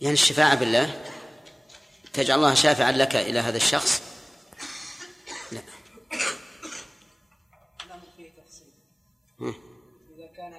يعني الشفاعة بالله تجعل الله شافعا لك إلى هذا الشخص لا فيه تفصيل. اذا كان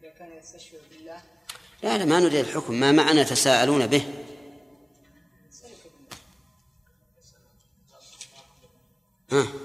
إذا كان يستشفع بالله لا لا ما نريد الحكم ما معنى تساءلون به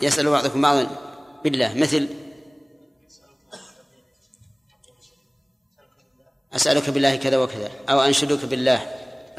يسأل بعضكم بعضا. بالله مثل. أسألك بالله كذا وكذا أو أنشدك بالله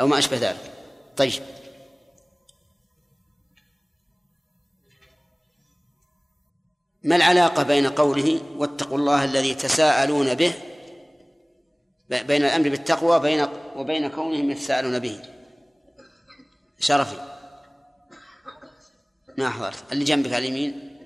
أو ما أشبه ذلك. طيب. ما العلاقة بين قوله واتقوا الله الذي تساءلون به بين الأمر بالتقوى بين وبين كونهم يتساءلون به شرفي. ما حضرت اللي جنبك على اليمين.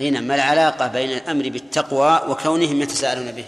هنا ما العلاقة بين الأمر بالتقوى وكونهم يتساءلون به.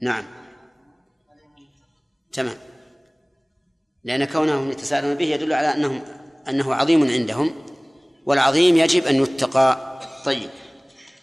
نعم. تمام. لأن كونهم يتساءلون به يدل على أنهم أنه عظيم عندهم والعظيم يجب أن يتقى. طيب.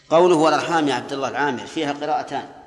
قوله والأرحام يا عبد الله العامر فيها قراءتان.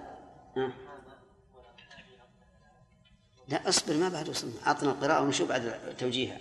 لا اصبر ما بعد وصلنا أعطنا القراءة ونشوف بعد توجيهها.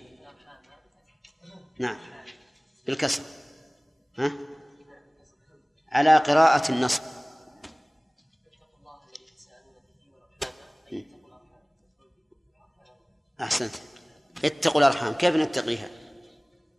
نعم. بالكسر. ها؟ على قراءة النصب. أحسنت. اتقوا الأرحام. كيف نتقيها؟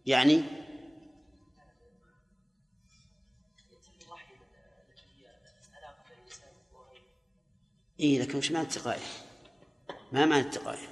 يعني؟ إيه لكن وش معنى اتقائه ما معنى اتقائه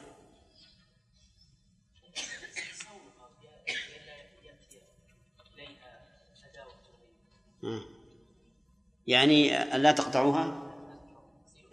آه. يعني أن لا تقطعوها؟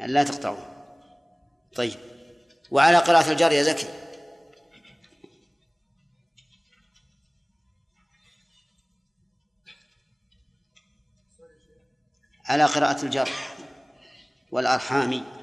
أن لا تقطعوها. طيب. وعلى قراءة الجار يا زكي. على قراءة الجر والأرحام.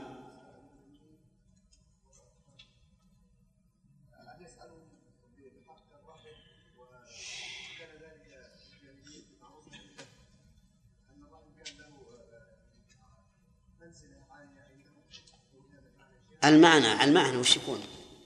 المعنى المعنى وش يكون؟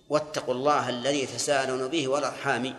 واتقوا الله الذي تساءلون به والأرحام.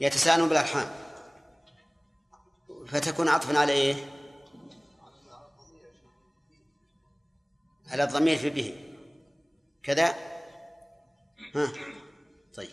يتساءلون بالأرحام. فتكون عطفا على إيه؟ على الضمير في به. كذا؟ ها؟ طيب.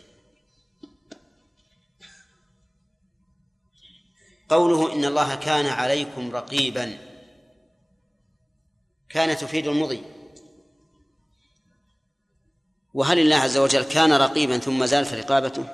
قوله إن الله كان عليكم رقيبا. كان تفيد المضي. وهل الله عز وجل كان رقيبا ثم زالت رقابته؟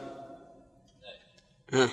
ها.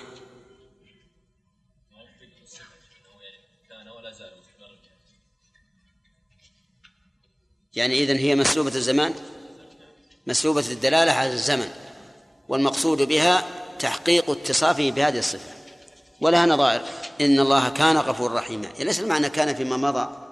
يعني إذن هي مسلوبة الزمان؟ مسلوبة الدلالة على الزمن والمقصود بها تحقيق اتصافه بهذه الصفة. ولها نظائر. إن الله كان غفور رحيما. يعني ليس المعنى كان فيما مضى.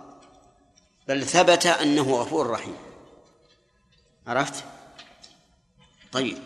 بل ثبت أنه غفور رحيم. عرفت؟ طيب.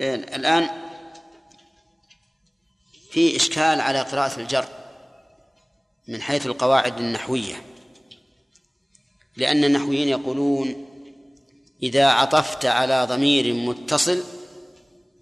الآن في إشكال على قراءة الجر من حيث القواعد النحوية. لأن النحويين يقولون إذا عطفت على ضمير متصل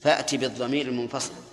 فأت بالضمير المنفصل.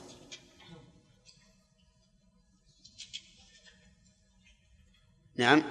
نعم.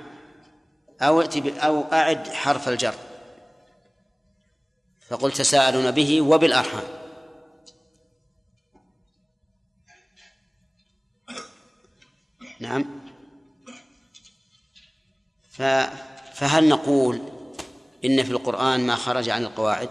أو ائت أو أعد حرف الجر. فقل تساءلون به وبالأرحام. نعم. ف فهل نقول إن في القرآن ما خرج عن القواعد؟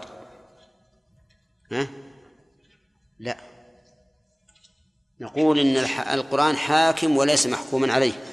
ها؟ لا. نقول إن القرآن حاكم وليس محكوما عليه.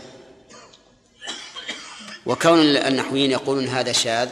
وكون النحويين يقولون هذا شاذ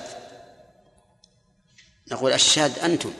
نقول الشاذ أنتم.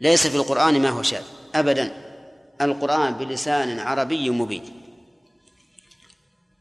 ليس في القرآن ما هو شاذ أبدا. القرآن بلسان عربي مبين.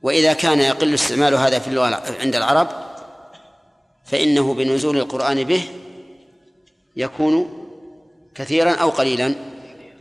وإذا كان يقل استعمال هذا في اللغة عند العرب فإنه بنزول القرآن به يكون كثيرا أو قليلا.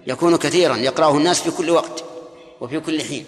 يكون كثيرا يقرأه الناس في كل وقت وفي كل حين.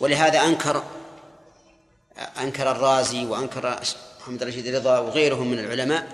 ولهذا أنكر أنكر الرازي وأنكر محمد رشيد رضا وغيرهم من العلماء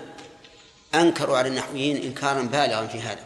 أنكروا على النحويين إنكارا بالغا في هذا.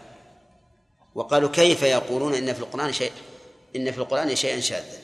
وقالوا كيف يقولون إن في القرآن شيء إن في القرآن شيئا شاذا.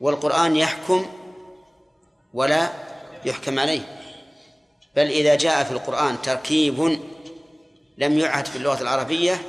والقرآن يحكم ولا يحكم عليه. بل إذا جاء في القرآن تركيب لم يعهد في اللغة العربية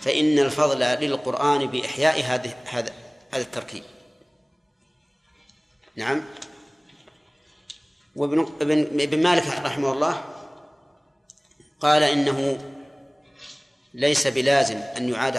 فإن الفضل للقرآن بإحياء هذا هذا هذا التركيب. نعم. وابن ابن مالك رحمه الله قال إنه ليس بلازم أن يعاد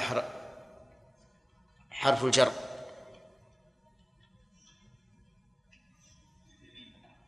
حرف الجر.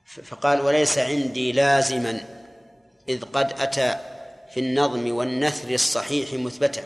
فقال وليس عندي لازما إذ قد أتى في النظم والنثر الصحيح مثبتا.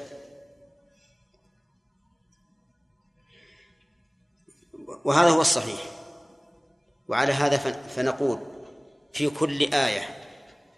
وهذا هو الصحيح. وعلى هذا فنقول في كل آية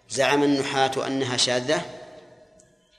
زعم النحاة أنها شاذة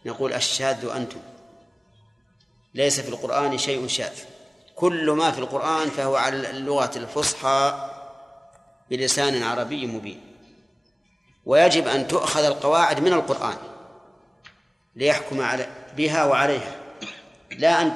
نقول الشاذ أنتم. ليس في القرآن شيء شاذ. كل ما في القرآن فهو على اللغة الفصحى بلسان عربي مبين. ويجب أن تؤخذ القواعد من القرآن ليحكم على بها وعليها. لا أن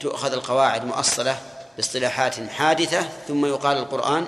تؤخذ القواعد مؤصلة باصطلاحات حادثة ثم يقال القرآن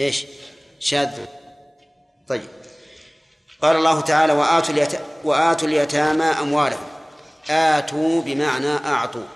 إيش؟ شاذ. طيب. قال الله تعالى وآتوا اليت... وآتوا اليتامى أموالهم. آتوا بمعنى أعطوا.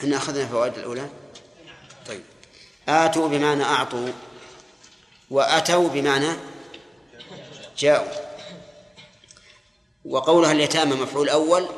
إحنا أخذنا الفوائد الأولى. طيب. آتوا بمعنى أعطوا. وأتوا بمعنى جاءوا. وقولها اليتامى مفعول أول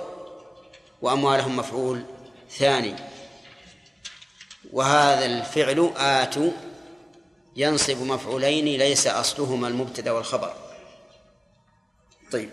وأموالهم مفعول ثاني. وهذا الفعل آتوا ينصب مفعولين ليس أصلهما المبتدأ والخبر. طيب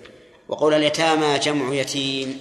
وقول اليتامى جمع يتيم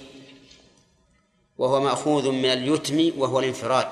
وهو مأخوذ من اليتم وهو الانفراد.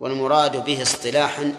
والمراد به اصطلاحا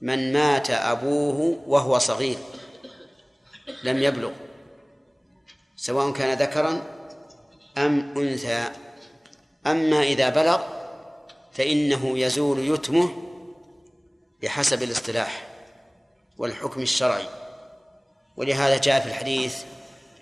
من مات أبوه وهو صغير لم يبلغ سواء كان ذكرا أم أنثى. أما إذا بلغ فإنه يزول يتمه بحسب الاصطلاح والحكم الشرعي. ولهذا جاء في الحديث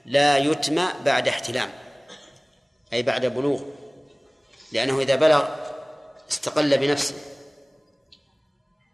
لا يتم بعد احتلام أي بعد بلوغ لأنه إذا بلغ استقل بنفسه.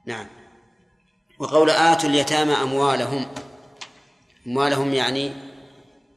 نعم. وقول آتوا اليتامى أموالهم أموالهم يعني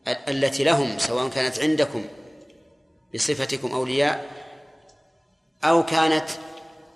التي لهم سواء كانت عندكم بصفتكم أولياء أو كانت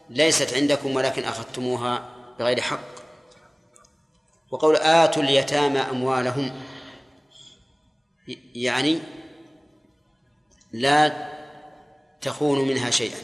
ليست عندكم ولكن أخذتموها بغير حق. وقول آتوا اليتامى أموالهم يعني لا تخونوا منها شيئا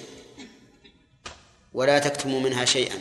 ولا تكتموا منها شيئا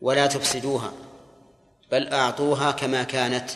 ولا تفسدوها بل أعطوها كما كانت.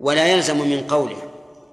ولا يلزم من قوله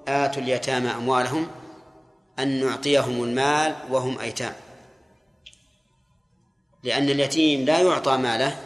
آتوا اليتامى أموالهم أن نعطيهم المال وهم أيتام. لأن اليتيم لا يعطى ماله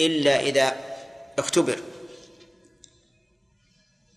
إلا إذا اختبر.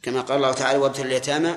كما قال الله تعالى وابتلوا اليتامى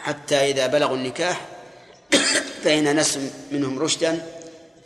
حتى إذا بلغوا النكاح فإن نس منهم رشدا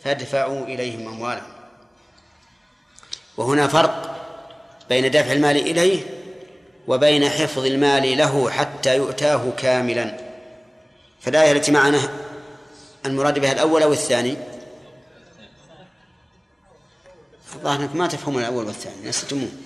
فادفعوا إليهم أموالهم. وهنا فرق بين دفع المال إليه وبين حفظ المال له حتى يؤتاه كاملا. فالآية التي معنا المراد بها الأول أو الثاني؟ الظاهر أنكم ما تفهمون الأول والثاني نستمون.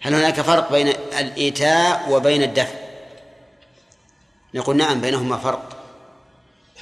هل هناك فرق بين الإيتاء وبين الدفع؟ نقول نعم بينهما فرق.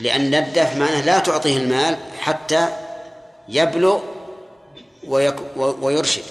لأن الدفع معناه لا تعطيه المال حتى يبلغ ويرشد.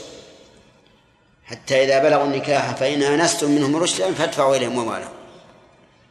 حتى إذا بلغوا النكاح فإن آنستم منهم رشدا فادفعوا إليهم أموالهم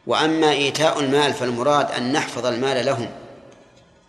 وأما إيتاء المال فالمراد أن نحفظ المال لهم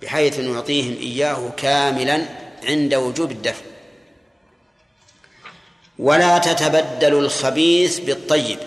بحيث نعطيهم إياه كاملا عند وجوب الدفع. ولا تتبدلوا الخبيث بالطيب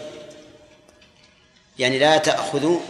يعني لا تأخذوا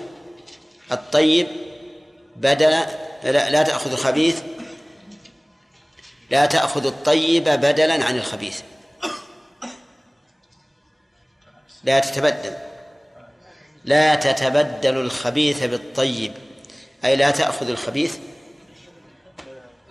الطيب بدل لا, لا تأخذ الخبيث لا تأخذ الطيب بدلا عن الخبيث. لا تتبدل. لا تتبدل الخبيث بالطيب. أي لا تأخذ الخبيث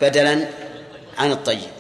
بدلا عن الطيب.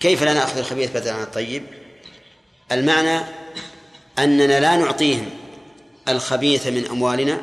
كيف لا نأخذ الخبيث بدلا عن الطيب؟ المعنى أننا لا نعطيهم الخبيث من أموالنا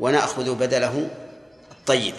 ونأخذ بدله الطيب.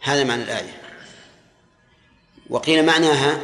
هذا معنى الآية. وقيل معناها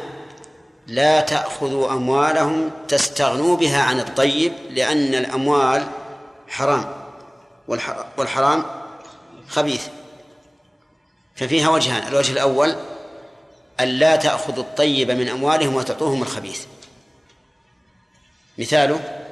لا تأخذوا أموالهم تستغنوا بها عن الطيب لأن الأموال حرام والحرام خبيث. ففيها وجهان الوجه الأول أن لا تأخذوا الطيب من أموالهم وتعطوهم الخبيث. مثاله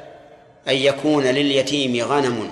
أن يكون لليتيم غنم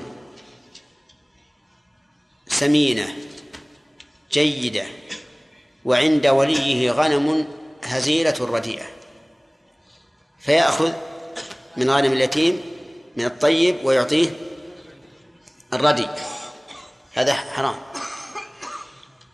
سمينة جيدة وعند وليه غنم هزيلة رديئة. فيأخذ من غنم اليتيم من الطيب ويعطيه الردي. هذا حرام.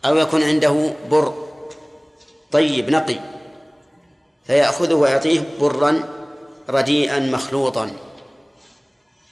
أو يكون عنده بر طيب نقي فيأخذه ويعطيه برا رديئا مخلوطا.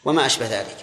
وما أشبه ذلك.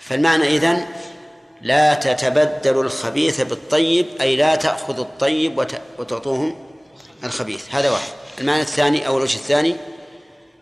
فالمعنى إذن لا تتبدل الخبيث بالطيب أي لا تأخذ الطيب وتعطوهم الخبيث. هذا واحد. المعنى الثاني أو الوجه الثاني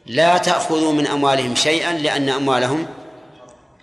لا تأخذوا من أموالهم شيئا لأن أموالهم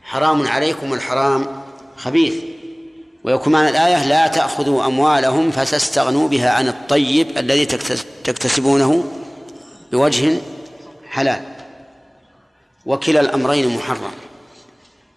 حرام عليكم الحرام خبيث. ويكون معنى الآية لا تأخذوا أموالهم فتستغنوا بها عن الطيب الذي تكتسبونه بوجه حلال. وكلا الأمرين محرم.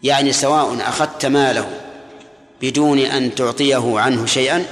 يعني سواء أخذت ماله بدون أن تعطيه عنه شيئا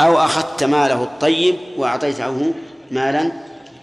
أو أخذت ماله الطيب وأعطيته مالا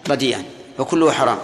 رديئا فكله حرام.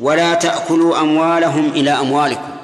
ولا تأكلوا أموالهم إلى أموالكم.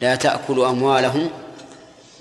لا تأكلوا أموالهم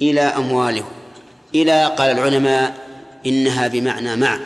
إلى أموالهم إلى قال العلماء إنها بمعنى مع.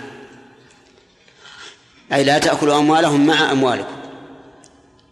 أي لا تأكلوا أموالهم مع أموالكم.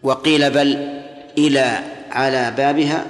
وقيل بل إلى على بابها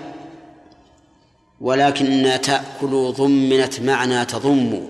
ولكن تأكل ضمنت معنى تضم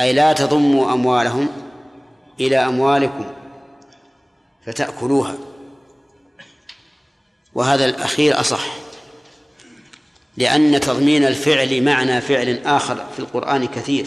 أي لا تضموا أموالهم إلى أموالكم فتأكلوها. وهذا الأخير أصح لأن تضمين الفعل معنى فعل آخر في القرآن كثير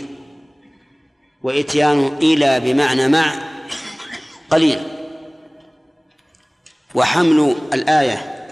وإتيان إلى بمعنى مع قليل. وحمل الآية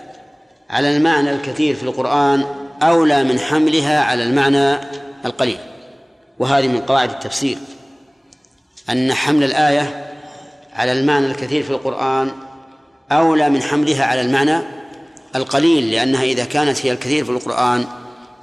على المعنى الكثير في القرآن أولى من حملها على المعنى القليل. وهذه من قواعد التفسير. أن حمل الآية على المعنى الكثير في القرآن أولى من حملها على المعنى القليل لأنها إذا كانت هي الكثير في القرآن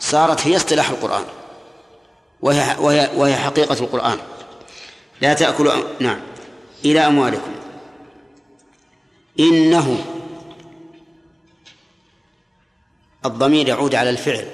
صارت هي اصطلاح القرآن وهي, وهي, وهي حقيقة القرآن. لا تأكلوا نعم. إلى أموالكم. إنه الضمير يعود على الفعل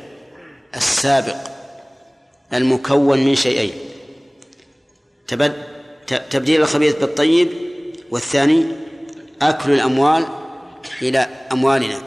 السابق. المكون من شيئين. تبديل الخبيث بالطيب والثاني أكل الأموال إلى أموالنا.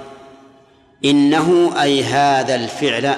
إنه أي هذا الفعل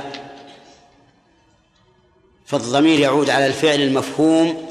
فالضمير يعود على الفعل المفهوم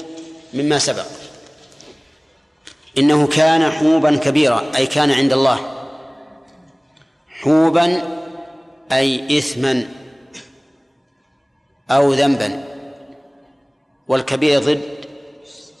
مما سبق. إنه كان حوبا كبيرا أي كان عند الله. حوبا أي إثما أو ذنبا والكبير ضد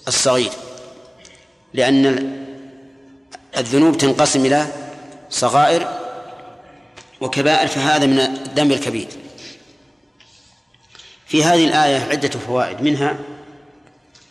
الصغير لأن الذنوب تنقسم إلى صغائر وكبائر فهذا من الذنب الكبير. في هذه الآية عدة فوائد منها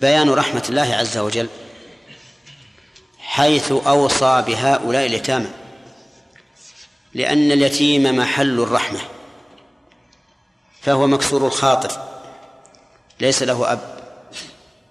بيان رحمة الله عز وجل حيث أوصى بهؤلاء اليتامى لأن اليتيم محل الرحمة. فهو مكسور الخاطر ليس له أب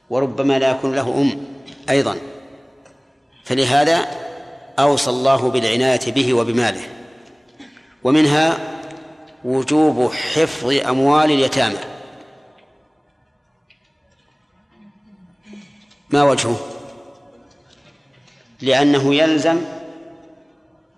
وربما لا يكون له أم أيضا. فلهذا أوصى الله بالعناية به وبماله. ومنها وجوب حفظ أموال اليتامى. ما وجهه؟ لأنه يلزم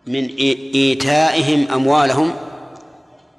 من إيتائهم أموالهم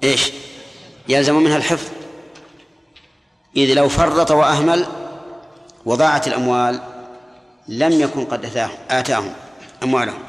إيش؟ يلزم منها الحفظ. إذ لو فرط وأهمل وضاعت الأموال لم يكن قد آتاهم أموالهم.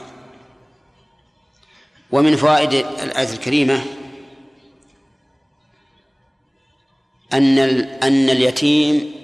ومن فوائد الآية الكريمة أن أن اليتيم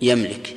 يملك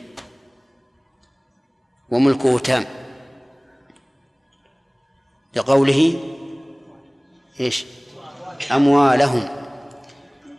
وملكه تام. لقوله إيش؟ أموالهم.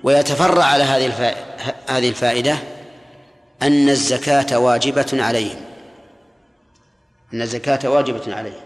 ويتفرع على هذه هذه الفائدة أن الزكاة واجبة عليهم أن الزكاة واجبة عليهم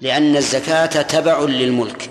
لأن الزكاة تبع للملك.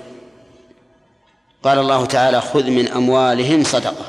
قال الله تعالى خذ من أموالهم صدقة.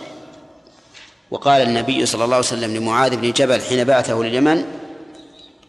وقال النبي صلى الله عليه وسلم لمعاذ بن جبل حين بعثه لليمن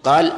قال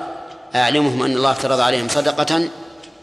أعلمهم أن الله افترض عليهم صدقة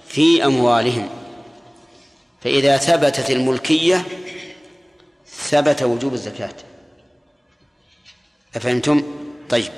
في أموالهم. فإذا ثبتت الملكية ثبت وجوب الزكاة. أفهمتم؟ طيب.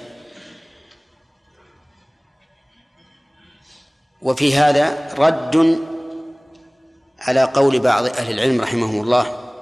وفي هذا رد على قول بعض أهل العلم رحمهم الله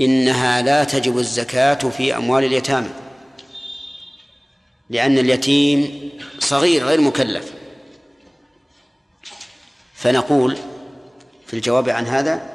إنها لا تجب الزكاة في أموال اليتامى لأن اليتيم صغير غير مكلف. فنقول في الجواب عن هذا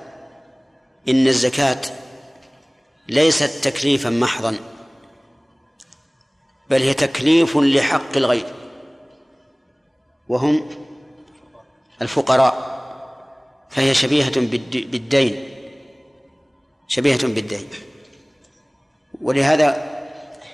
إن الزكاة ليست تكليفا محضا بل هي تكليف لحق الغير وهم الفقراء فهي شبيهة بالدين شبيهة بالدين. ولهذا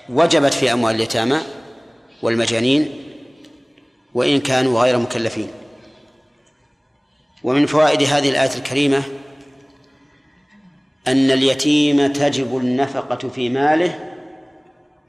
وجبت في أموال اليتامى والمجانين وإن كانوا غير مكلفين. ومن فوائد هذه الآية الكريمة أن اليتيم تجب النفقة في ماله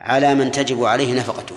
على من تجب عليه نفقته.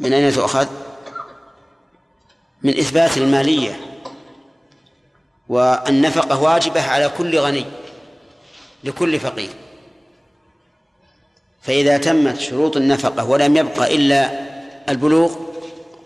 من أين تؤخذ؟ من إثبات المالية والنفقة واجبة على كل غني لكل فقير. فإذا تمت شروط النفقة ولم يبقى إلا البلوغ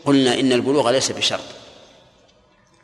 قلنا إن البلوغ ليس بشرط.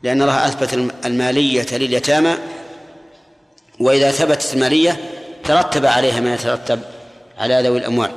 لأن الله أثبت المالية لليتامى وإذا ثبتت المالية ترتب عليها ما يترتب على ذوي الأموال.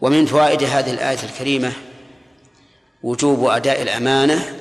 ومن فوائد هذه الآية الكريمة وجوب أداء الأمانة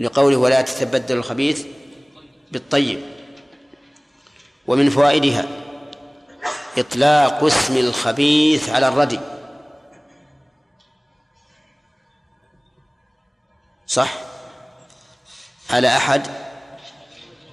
لقوله ولا تتبدل الخبيث بالطيب. ومن فوائدها إطلاق اسم الخبيث على الردي. صح؟ على أحد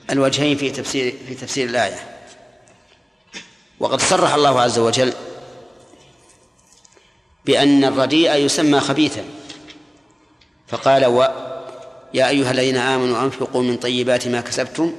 الوجهين في تفسير في تفسير الآية. وقد صرح الله عز وجل بأن الرديء يسمى خبيثا. فقال و يا أيها الذين آمنوا أنفقوا من طيبات ما كسبتم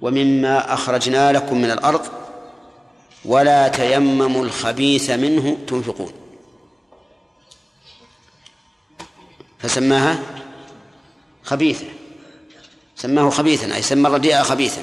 ومما أخرجنا لكم من الأرض ولا تيمموا الخبيث منه تنفقون. فسماها خبيثة. سماه خبيثا أي سمى الرديء خبيثا.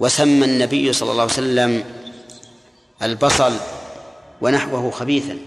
وسمى النبي صلى الله عليه وسلم البصل ونحوه خبيثا.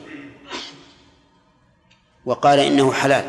وقال إنه حلال.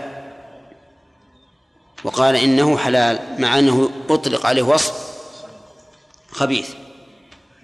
وقال إنه حلال مع أنه أطلق عليه وصف خبيث.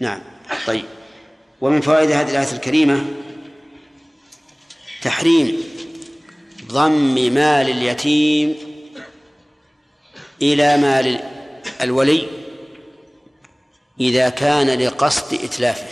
نعم. طيب. ومن فوائد هذه الآية الكريمة تحريم ضم مال اليتيم إلى مال الولي إذا كان لقصد إتلافه.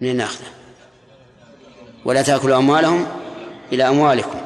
من ناخذه ولا تأكلوا أموالهم إلى أموالكم.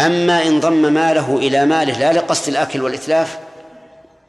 أما إن ضم ماله إلى ماله لا لقصد الأكل والإتلاف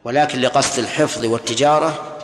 ولكن لقصد الحفظ والتجارة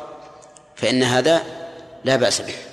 فإن هذا لا بأس به.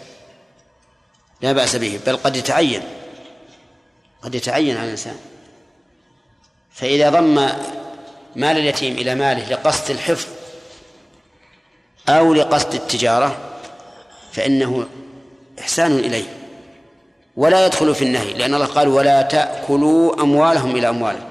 لا بأس به بل قد يتعين قد يتعين على الإنسان. فإذا ضم مال اليتيم إلى ماله لقصد الحفظ أو لقصد التجارة فإنه إحسان إليه. ولا يدخل في النهي لأن الله قال ولا تأكلوا أموالهم إلى أموالهم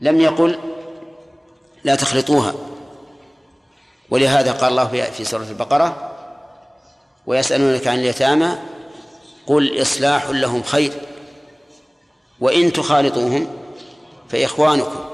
لم يقل لا تخلطوها. ولهذا قال الله في سورة البقرة ويسألونك عن اليتامى قل إصلاح لهم خير وإن تخالطوهم فإخوانكم.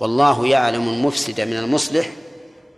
والله يعلم المفسد من المصلح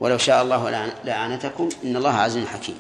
ولو شاء الله لأعنتكم إن الله عزيز حكيم.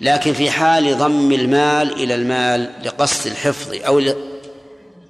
لكن في حال ضم المال إلى المال لقصد الحفظ أو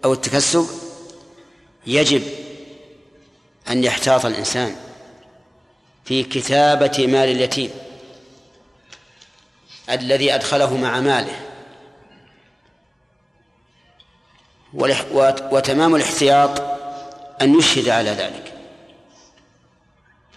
أو التكسب يجب أن يحتاط الإنسان في كتابة مال اليتيم الذي أدخله مع ماله. وتمام الاحتياط أن يشهد على ذلك.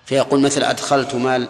فيقول مثلا أدخلت مال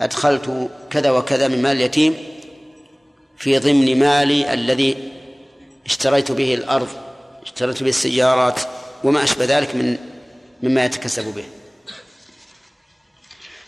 أدخلت كذا وكذا من مال اليتيم في ضمن مالي الذي اشتريت به الأرض اشتريت به السيارات وما أشبه ذلك من مما يتكسب به.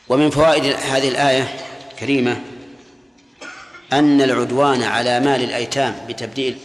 ومن فوائد هذه الآية الكريمة أن العدوان على مال الأيتام بتبديل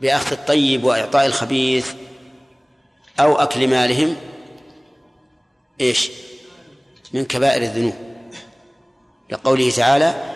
بأخذ الطيب وإعطاء الخبيث أو أكل مالهم إيش؟ من كبائر الذنوب. لقوله تعالى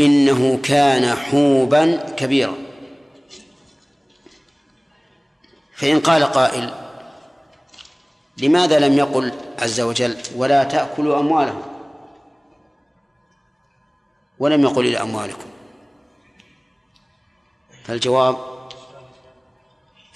إنه كان حوبا كبيرا. فإن قال قائل لماذا لم يقل عز وجل ولا تأكلوا أموالهم؟ ولم يقل إلى أموالكم. فالجواب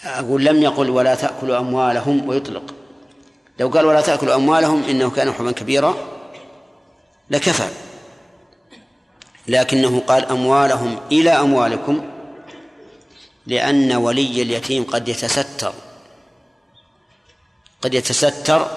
أقول لم يقل ولا تأكلوا أموالهم ويطلق. لو قال ولا تأكلوا أموالهم إنه كان حبا كبيرا لكفى. لكنه قال أموالهم إلى أموالكم لأن ولي اليتيم قد يتستر. قد يتستر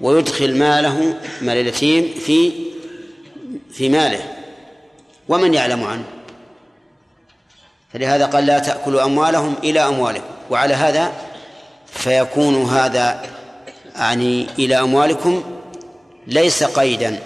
ويدخل ماله مال اليتيم في في ماله. ومن يعلم عنه؟ فلهذا قال لا تأكلوا أموالهم إلى أموالكم وعلى هذا فيكون هذا يعني إلى أموالكم ليس قيدا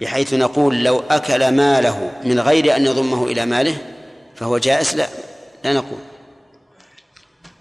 بحيث نقول لو أكل ماله من غير أن يضمه إلى ماله فهو جائز لا لا نقول.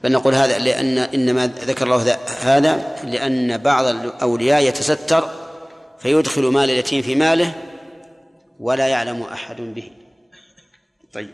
بل نقول هذا لأن إنما ذكر الله هذا لأن بعض الأولياء يتستر فيدخل مال اليتيم في ماله ولا يعلم أحد به. طيب.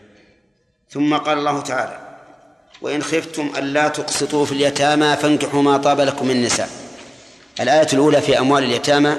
ثم قال الله تعالى وإن خفتم ألا تقسطوا في اليتامى فانكحوا ما طاب لكم من النساء الآية الأولى في أموال اليتامى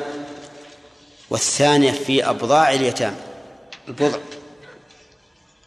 والثانية في أبضاع اليتامى. البضع.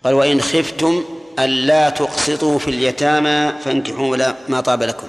قال وإن خفتم ألا تقسطوا في اليتامى فانكحوا ما طاب لكم.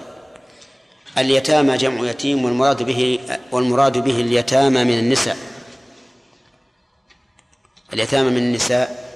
اليتامى جمع يتيم والمراد به والمراد به اليتامى من النساء. اليتامى من النساء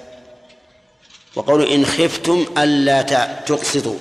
وقول إن خفتم ألا تقسطوا.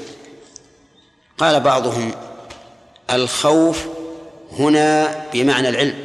قال بعضهم الخوف هنا بمعنى العلم.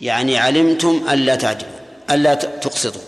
يعني علمتم ألا تعدلوا ألا تقسطوا.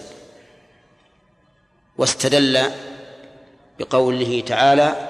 واستدل بقوله تعالى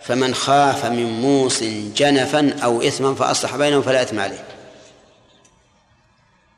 فمن خاف من موص جنفا أو إثما فأصلح بينهم فلا إثم عليه.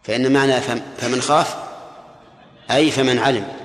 فإن معنى فمن خاف أي فمن علم.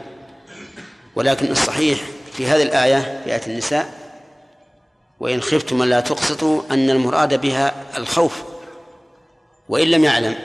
ولكن الصحيح في هذه الآية في آية النساء وإن خفتم ألا تقسطوا أن المراد بها الخوف وإن لم يعلم.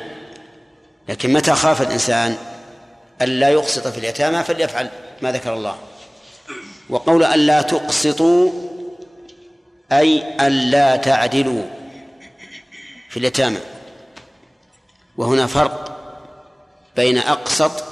لكن متى خاف الإنسان ألا يقسط في اليتامى فليفعل ما ذكر الله. وقول ألا تقسطوا أي ألا تعدلوا في اليتامى. وهنا فرق بين أقسط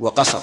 وقسط.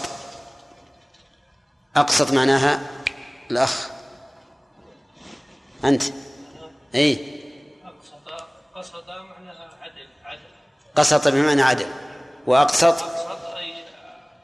أقسط معناها الأخ. أنت. أي. قسط معناها عدل عدل. قسط بمعنى عدل. وأقسط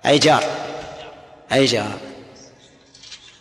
أي جار. أي جار.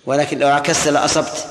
ولكن لو عكست لأصبت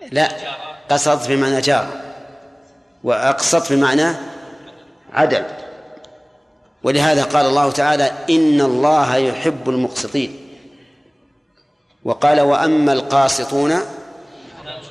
يعني لا. قسط بمعنى جار. وأقسط بمعنى عدل. ولهذا قال الله تعالى إن الله يحب المقسطين. وقال وأما القاسطون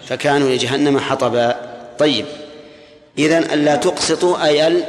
فكانوا لجهنم حطبا. طيب إذن ألا تقسطوا أي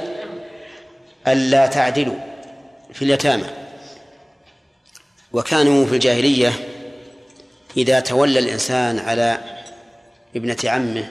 ألا تعدلوا في اليتامى. وكانوا في الجاهلية إذا تولى الإنسان على ابنة عمه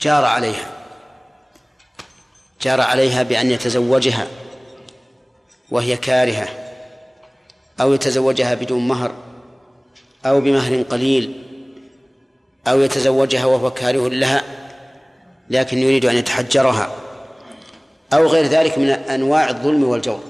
جار عليها. جار عليها بأن يتزوجها وهي كارهة أو يتزوجها بدون مهر أو بمهر قليل أو يتزوجها وهو كاره لها لكن يريد أن يتحجرها أو غير ذلك من أنواع الظلم والجور.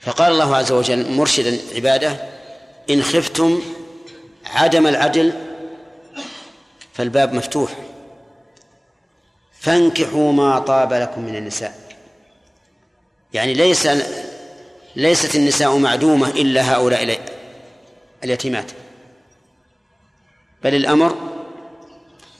فقال الله عز وجل مرشدا عباده إن خفتم عدم العدل فالباب مفتوح. فانكحوا ما طاب لكم من النساء. يعني ليس ليست النساء معدومة إلا هؤلاء اليتيمات. بل الأمر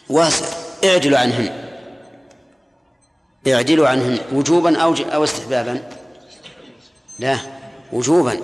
واسع. اعدلوا عنهن. اعدلوا عنهن. وجوبا أو أو استحبابا. لا وجوبا.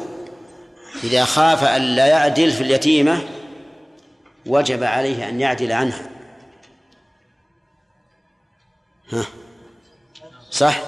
إذا خاف أن لا يعدل في اليتيمة وجب عليه أن يعدل عنها. ها. صح.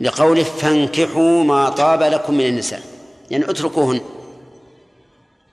لقوله فانكحوا ما طاب لكم من النساء. يعني اتركوهن.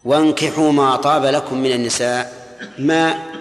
وانكحوا ما طاب لكم من النساء. ما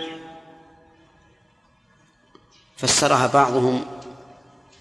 فسرها بعضهم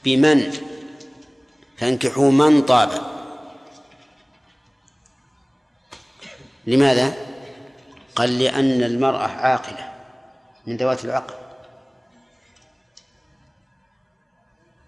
بمن؟ فانكحوا من طاب. لماذا؟ قال لأن المرأة عاقلة من ذوات العقل.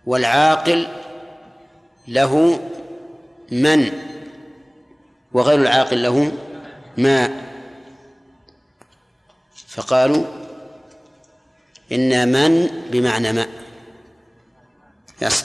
والعاقل له من وغير العاقل له ما. فقالوا إن من بمعنى ما.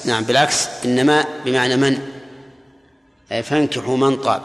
نعم بالعكس إن ما بمعنى من. أي فانكحوا من طاب.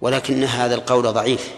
ولكن هذا القول ضعيف.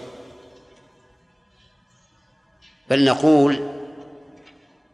بل نقول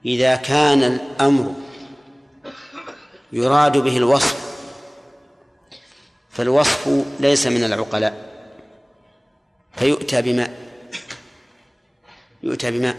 إذا كان الأمر يراد به الوصف. فالوصف ليس من العقلاء. فيؤتى بماء. يؤتى بماء.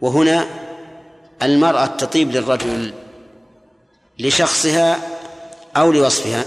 وهنا المرأة تطيب للرجل لشخصها أو لوصفها.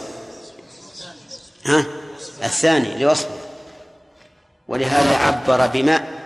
ها؟ الثاني لوصفها. ولهذا عبر بماء.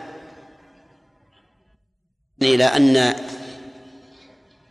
إلى أن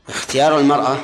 اختيار المرأة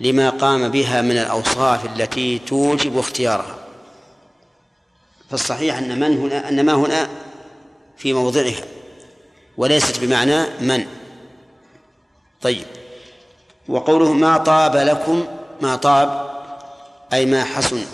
لما قام بها من الأوصاف التي توجب اختيارها. فالصحيح أن من هنا أن ما هنا في موضعها وليست بمعنى من. طيب. وقوله ما طاب لكم ما طاب أي ما حسن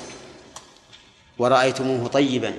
ورأيتموه طيبا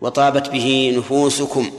وطابت به نفوسكم.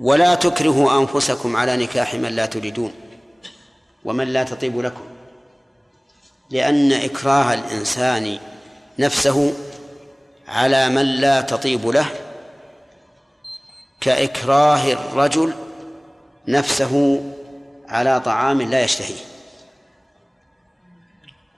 ولا تكرهوا أنفسكم على نكاح من لا تريدون ومن لا تطيب لكم. لأن إكراه الإنسان نفسه على من لا تطيب له كإكراه الرجل نفسه على طعام لا يشتهيه.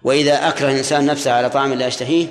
وإذا أكره الإنسان نفسه على طعام لا يشتهيه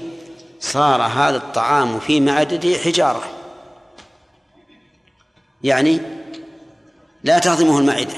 صار هذا الطعام في معدته حجارة. يعني لا تهضمه المعدة.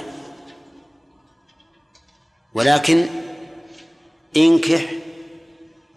ولكن انكح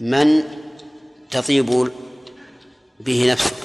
من تطيب به نفسك.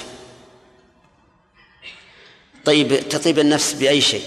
طيب تطيب النفس بأي شيء؟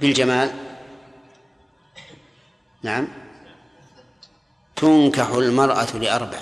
بالجمال؟ نعم. تنكح المرأة لأربع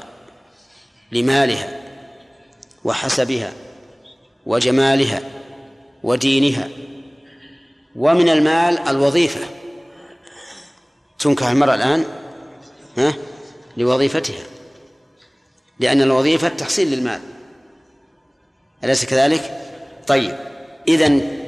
لمالها وحسبها وجمالها. ودينها ومن المال الوظيفة. تنكح المرأة الآن ها لوظيفتها لأن الوظيفة تحصيل للمال. أليس كذلك؟ طيب إذن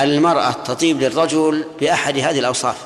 المرأة تطيب للرجل بأحد هذه الأوصاف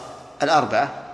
الأربعة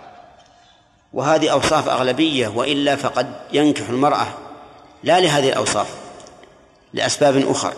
وهذه أوصاف أغلبية وإلا فقد ينكح المرأة لا لهذه الأوصاف لأسباب أخرى.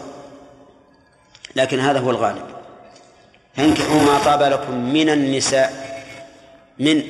لكن هذا هو الغالب. فانكحوا ما طاب لكم من النساء من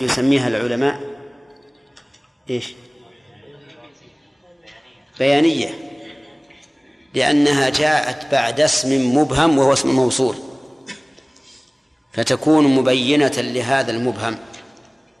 يسميها العلماء إيش؟ بيانية. لأنها جاءت بعد اسم مبهم وهو اسم موصول. فتكون مبينة لهذا المبهم.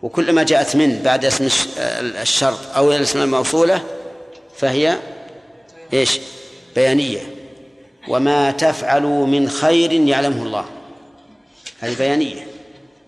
وكلما جاءت من بعد اسم الشرط أو الاسم الموصولة فهي إيش؟ بيانية. وما تفعلوا من خير يعلمه الله. هذه بيانية.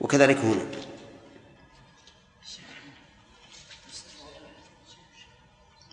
وكذلك هنا.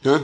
ها؟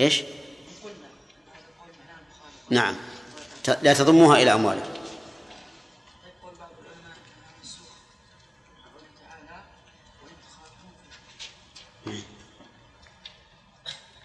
إيش؟ نعم. لا تضموها إلى أموالكم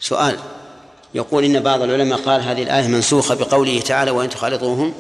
سؤال. يقول إن بعض العلماء قال هذه الآية منسوخة بقوله تعالى وإن تخالطوهم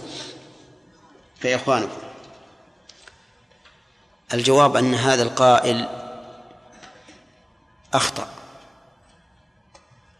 فإخوانكم. الجواب أن هذا القائل أخطأ.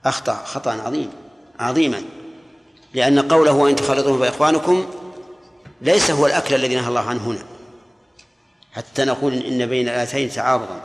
أخطأ خطأ عظيم عظيما. لأن قوله وإن تخالطوهم فإخوانكم ليس هو الأكل الذي نهى الله عنه هنا. حتى نقول إن بين الآيتين تعارضا.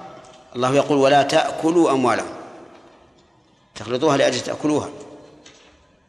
الله يقول ولا تأكلوا أموالهم. تخلطوها لأجل تأكلوها.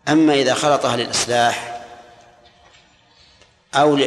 أما إذا خلطها للإصلاح أو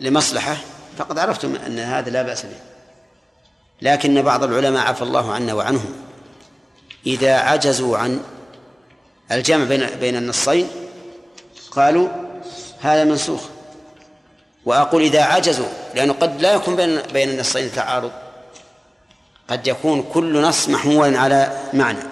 لمصلحة فقد عرفتم أن هذا لا بأس به. لكن بعض العلماء عفى الله عنا وعنهم. إذا عجزوا عن الجمع بين بين النصين قالوا هذا منسوخ. وأقول إذا عجزوا لأنه قد لا يكون بين بين النصين تعارض. قد يكون كل نص محمولا على معنى.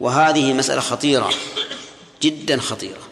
وهذه مسألة خطيرة جدا خطيرة.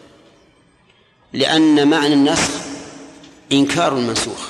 لأن معنى النسخ إنكار المنسوخ.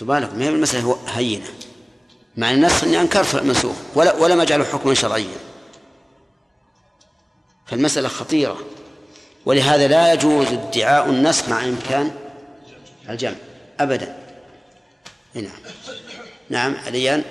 بالك ما هي المسألة؟ هينة. معنى النسخ أني أنكرت المنسوخ ولا ولم أجعله حكما شرعيا. فالمسألة خطيرة. ولهذا لا يجوز ادعاء النسخ مع إمكان الجمع. أبدا. نعم. نعم عليان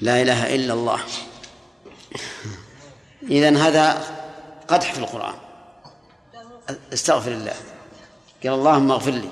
لا إله إلا الله. إذن هذا قدح في القرآن. استغفر الله. قال اللهم اغفر لي.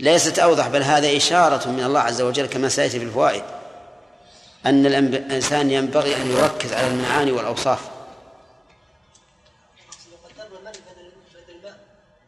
ليست أوضح بل هذا إشارة من الله عز وجل كما سيأتي في الفوائد. أن الإنسان ينبغي أن يركز على المعاني والأوصاف.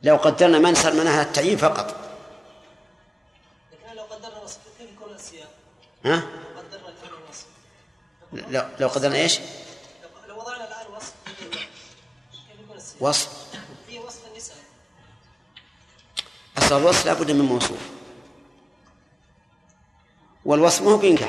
لو قدرنا من صار منها التعيين فقط. لكن لو قدرنا يكون السياق ها؟ لو لو قدرنا إيش؟ لو- وضعنا الآن وصف؟ وصف. في وصف النساء. أصل الوصف لابد من موصوف. والوصف ما هو بينكح.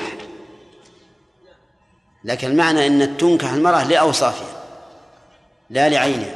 لكن المعنى أن تنكح المرأة لأوصافها لا لعينها.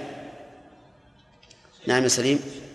نعم يا سليم.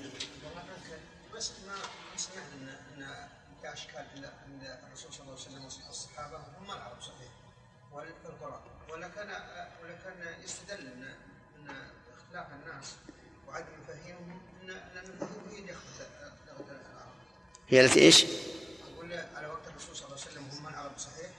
هي التي إيش؟ يقول على وقت الرسول صلى الله عليه وسلم هم العرب صحيح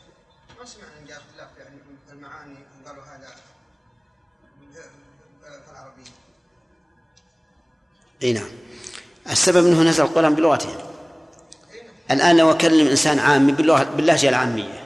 ما سمعنا إن جاء اختلاف يعني المعاني قالوا هذا في العربية إي نعم السبب انه نزل القران بلغتهم الآن لو أكلم إنسان عامي باللهجة العامية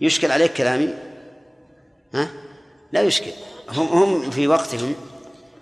يشكل عليك كلامي؟ ها؟ لا يشكل هم هم في وقتهم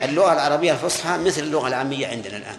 اللغة العربية الفصحى مثل اللغة العامية عندنا الآن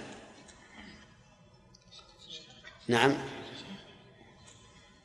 نعم.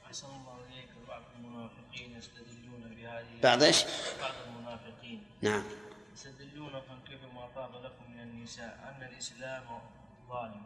أحسن الله إليك بعض المنافقين يستدلون بهذه بعض إيش؟ بعض المنافقين. نعم. يستدلون فانكحوا ما طاب لكم من النساء أن الإسلام ظالم.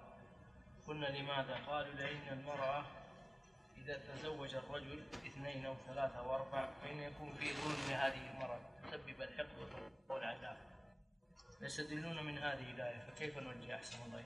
قلنا لماذا؟ قالوا لأن المرأة إذا تزوج الرجل اثنين أو ثلاثة أو أربع فإن يكون في ظلم لهذه المرأة. تسبب الحقد والعذاب. يستدلون من هذه الآية فكيف نوجه؟ أحسن الله؟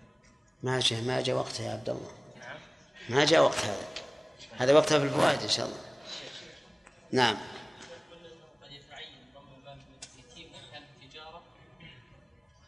ما جاء ما جاء وقتها يا عبد الله. نعم. ما جاء وقت هذا. هذا وقتها في الفوائد إن شاء الله. نعم.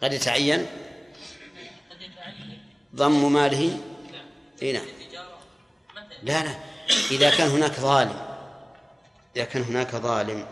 قد يتعين. ضم ماله. إي نعم. لا لا. إذا كان هناك ظالم إذا كان هناك ظالم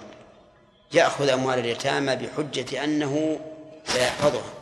يأخذ أموال اليتامى بحجة أنه سيحفظها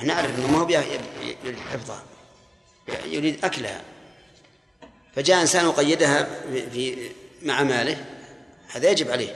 ونعرف أنه ما هو يريد حفظها يريد أكلها. فجاء إنسان وقيدها في- مع ماله هذا يجب عليه.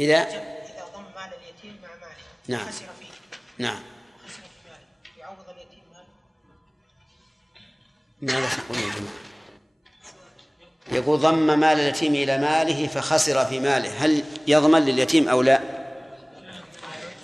إذا؟ إذا ضم مال اليتيم مع ماله. نعم. خسر فيه. نعم. خسر في ماله. يعوض اليتيم ماله. ماذا تقول يا جماعة؟ يقول ضم مال اليتيم إلى ماله فخسر في ماله. هل يضمن لليتيم أو لا؟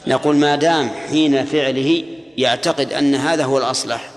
نقول ما دام حين فعله يعتقد أن هذا هو الأصلح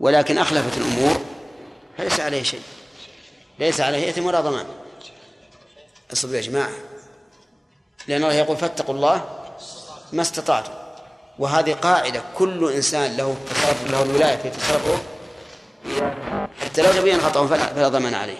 ولكن أخلفت الأمور فليس عليه شيء. ليس عليه إثم ولا ضمان اصبروا يا جماعة. لأن الله يقول فاتقوا الله ما استطعتم. وهذه قاعدة كل إنسان له تصرف له الولاية في تصرفه. حتى لو تبين خطأ فلا, ضمان عليه.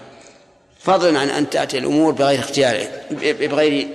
فضلا عن أن تأتي الأمور بغير اختياره بغير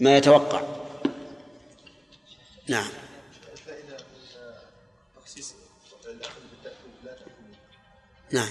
ما يتوقع. نعم. الفائدة من تخصيص بالتأكل لا نعم.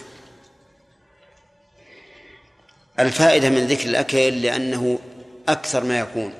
الفائدة من ذكر الأكل لأنه أكثر ما يكون.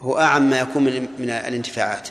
هو أعم ما يكون من الانتفاعات.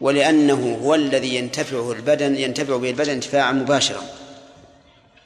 ولأنه هو الذي ينتفعه البدن ينتفع به البدن انتفاعا مباشرا.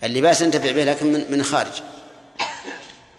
اللباس ينتفع به لكن من خارج.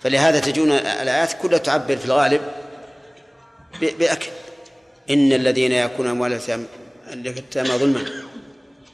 فلهذا تجون الآيات كلها تعبر في الغالب بأكل. إن الذين يأكلون أموال اليتامى ظلما.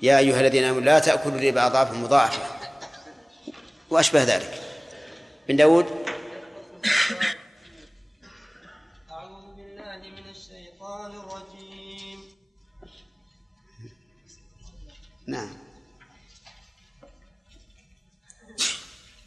يا أيها الذين آمنوا لا تأكلوا الربا أضعافا مضاعفة. وأشبه ذلك. بن داود. أعوذ بالله من الشيطان الرجيم. نعم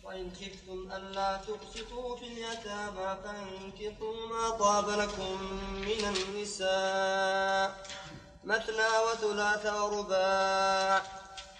وإن خفتم ألا تقسطوا في اليتامى فانكحوا ما طاب لكم من النساء مثنى وثلاث ورباع.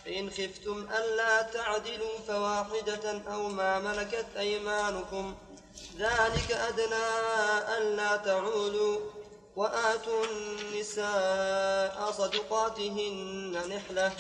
فإن خفتم ألا تعدلوا فواحدة أو ما ملكت أيمانكم. ذلك أدنى ألا تعولوا وآتوا النساء صدقاتهن نحلة.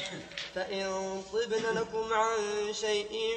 فإن طبن لكم عن شيء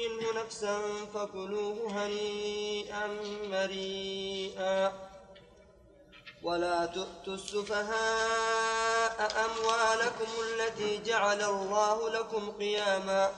منه نفسا فكلوه هنيئا مريئا. ولا تؤتوا السفهاء أموالكم التي جعل الله لكم قياما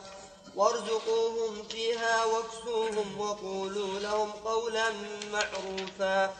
وارزقوهم فيها واكسوهم وقولوا لهم قولا معروفا.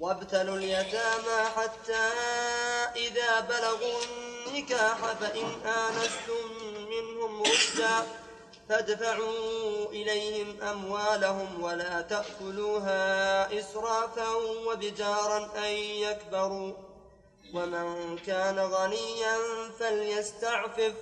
وابتلوا اليتامى حتى إذا بلغوا النكاح فإن آنستم منهم رشدا فادفعوا إليهم أموالهم ولا تأكلوها إسرافا وبجارا أن يكبروا. ومن كان غنيا فليستعفف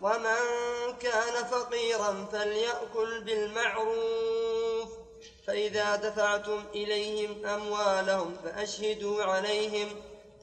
ومن كان فقيرا فليأكل بالمعروف. فإذا دفعتم إليهم أموالهم فأشهدوا عليهم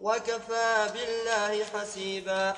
وكفى بالله حسيبا.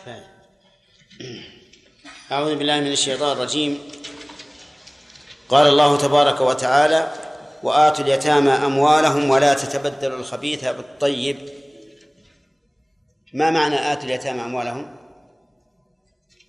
أعوذ بالله من الشيطان الرجيم. قال الله تبارك وتعالى وآتوا اليتامى أموالهم ولا تتبدلوا الخبيث بالطيب. ما معنى آتوا اليتامى أموالهم؟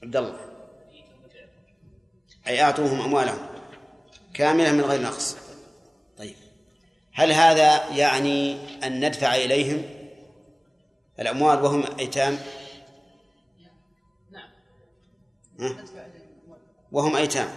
عبد الله أي أعطوهم أموالهم كاملة من غير نقص. طيب. هل هذا يعني أن ندفع إليهم الأموال وهم أيتام؟ وهم أيتام.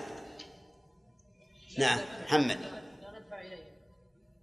نعم محمد.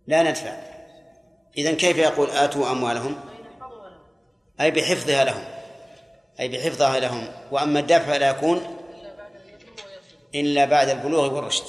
لا ندفع. إذن كيف يقول آتوا أموالهم؟ أي بحفظها لهم. أي بحفظها لهم. وأما الدفع لا يكون إلا بعد البلوغ والرشد.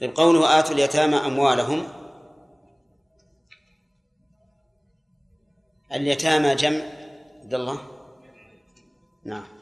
طيب قوله آتوا اليتامى أموالهم. اليتامى جمع. عبد الله؟ نعم.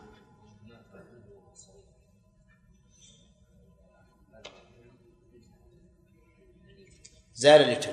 زال اليتم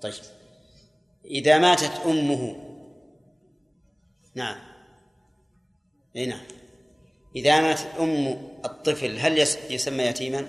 طيب. إذا ماتت أمه. نعم. أي نعم. إذا ماتت أم الطفل هل يس- يسمى يتيما؟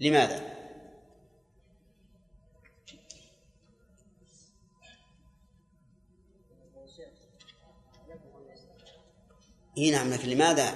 لماذا؟ إي نعم لكن لماذا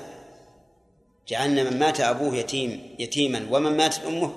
جعلنا من مات أبوه يتيم يتيما؟ ومن ماتت أمه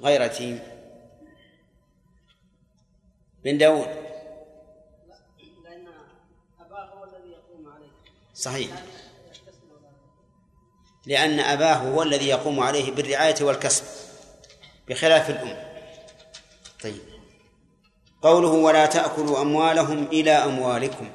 غير يتيم بن داود. صحيح. لأن أباه هو الذي يقوم عليه بالرعاية والكسب بخلاف الأم. طيب. قوله ولا تأكلوا أموالهم إلى أموالكم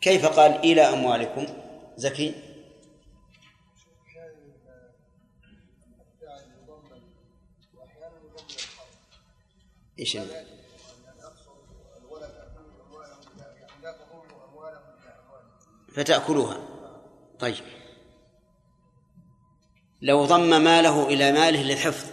كيف قال إلى أموالكم؟ زكي؟ اللي؟ فتأكلوها. طيب. لو ضم ماله إلى ماله للحفظ.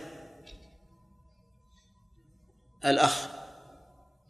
الأخ.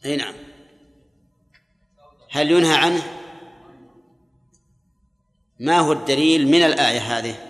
أي نعم. هل ينهى عنه؟ ما هو الدليل من الآية هذه؟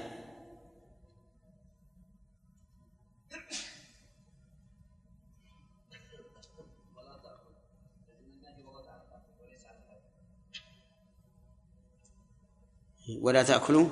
ولا تأكلوا؟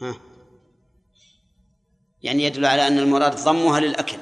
ها. يعني يدل على أن المراد ضمها للأكل.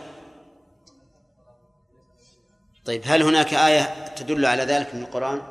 طيب هل هناك آية تدل على ذلك من القرآن؟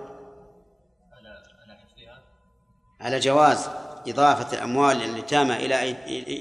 على جواز إضافة الأموال اليتامى إلى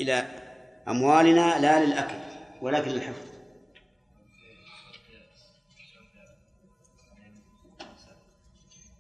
إلى أموالنا لا للأكل ولكن للحفظ.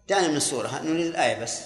دعنا من السورة. نريد الآية بس.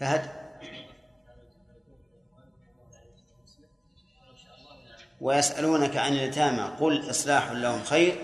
فهد. ويسألونك عن اليتامى قل إصلاح لهم خير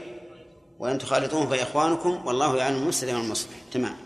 وإن تخالطوهم فإخوانكم والله يعلم المفسد من المصلح تمام.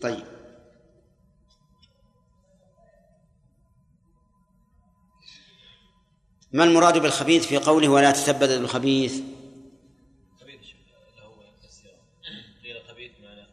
طيب. ما المراد بالخبيث في قوله ولا تتبدل الخبيث خبيث له تفسير قيل خبيث معنى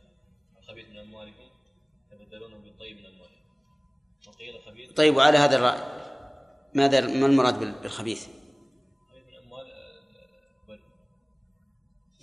الخبيث من اموالكم تبدلونه بالطيب من اموالكم وقيل خبيث طيب وعلى هذا الرأي ماذا ما المراد بال- بالخبيث؟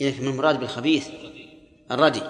إذا ما المراد بالخبيث؟ الردي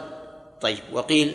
طيب وقيل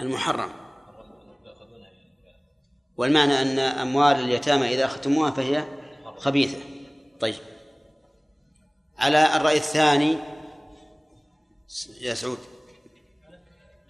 المحرم والمعنى أن أموال اليتامى إذا أخذتموها فهي خبيثة. طيب. على الرأي الثاني يا سعود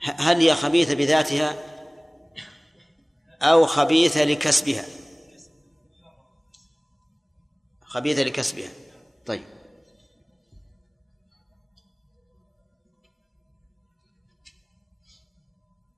هل هي خبيثة بذاتها أو خبيثة لكسبها؟ خبيثة لكسبها. طيب.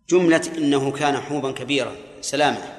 جملة إنه كان حوبا كبيرا سلامة.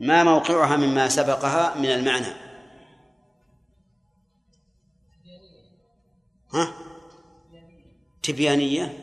ما موقعها مما سبقها من المعنى. ها؟ تبيانية.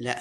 لا.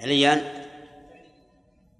عليان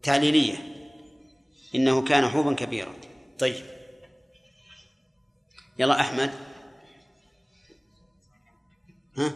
تعليلية. إنه كان حوبا كبيرا. طيب. يلا أحمد. ها؟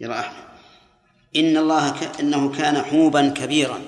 يلا أحمد. إن الله ك... إنه كان حوبا كبيرا.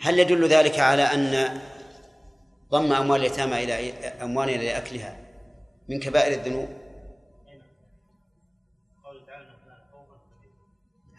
هل يدل ذلك على أن ضم أموال اليتامى إلى أموالنا إلى أكلها من كبائر الذنوب؟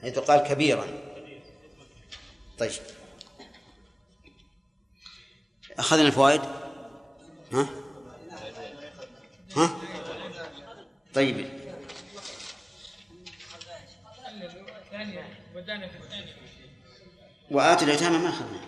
حيث قال كبيرا. طيب. أخذنا الفوائد؟ ها؟ ها؟ طيب. وآتوا اليتامى ما أخذنا.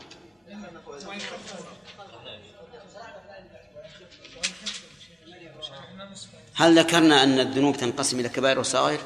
هل ذكرنا أن الذنوب تنقسم إلى كبائر وصغائر؟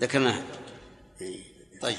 ذكرناها. طيب.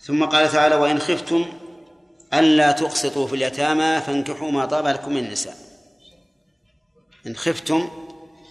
ثم قال تعالى وإن خفتم ألا تقسطوا في اليتامى فانكحوا ما طاب لكم من النساء. إن خفتم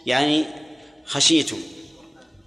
يعني خشيتم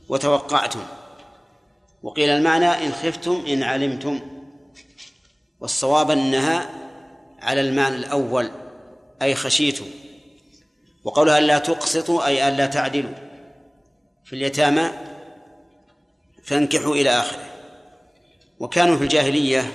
وتوقعتم. وقيل المعنى إن خفتم إن علمتم. والصواب أنها على المعنى الأول أي خشيتم. وقولها ألا تقسطوا أي ألا تعدلوا. في اليتامى فانكحوا إلى آخره. وكانوا في الجاهلية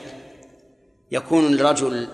يكون الرجل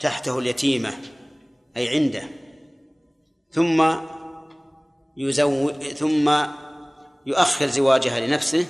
تحته اليتيمة أي عنده. ثم يزو ثم يؤخر زواجها لنفسه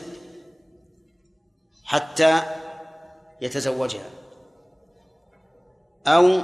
حتى يتزوجها. أو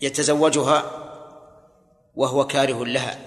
يتزوجها وهو كاره لها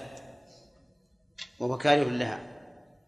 وهو كاره لها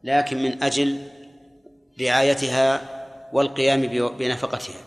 لكن من أجل رعايتها والقيام بنفقتها.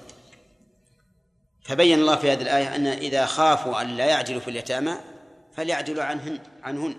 فبين الله في هذه الآية أن إذا خافوا أن لا يعجلوا في اليتامى فليعدلوا عنهن عنهن.